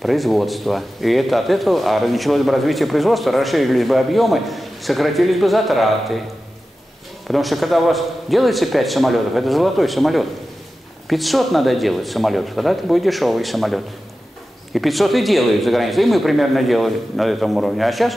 производства. И это от этого, а началось бы развитие производства, расширились бы объемы, сократились бы затраты. Потому что когда у вас делается 5 самолетов, это золотой самолет. 500 надо делать самолетов, тогда это будет дешевый самолет. И 500 и делают за границей. И мы примерно делали на этом уровне. А сейчас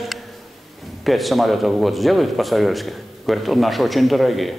5 самолетов в год сделают пассажирских. Говорят, «О, наши очень дорогие.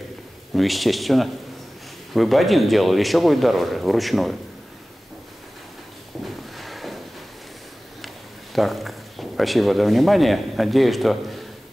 Ну, естественно. Вы бы один делали, еще будет дороже, вручную. Так, спасибо за внимание. Надеюсь, что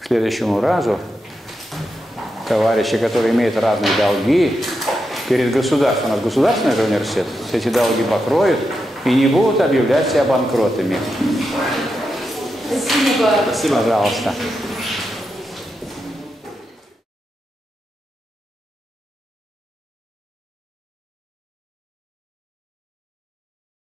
к следующему разу товарищи, которые имеют разные долги перед государством, у нас государственный же университет, эти долги покроют и не будут объявлять себя банкротами. Спасибо. Спасибо. Пожалуйста.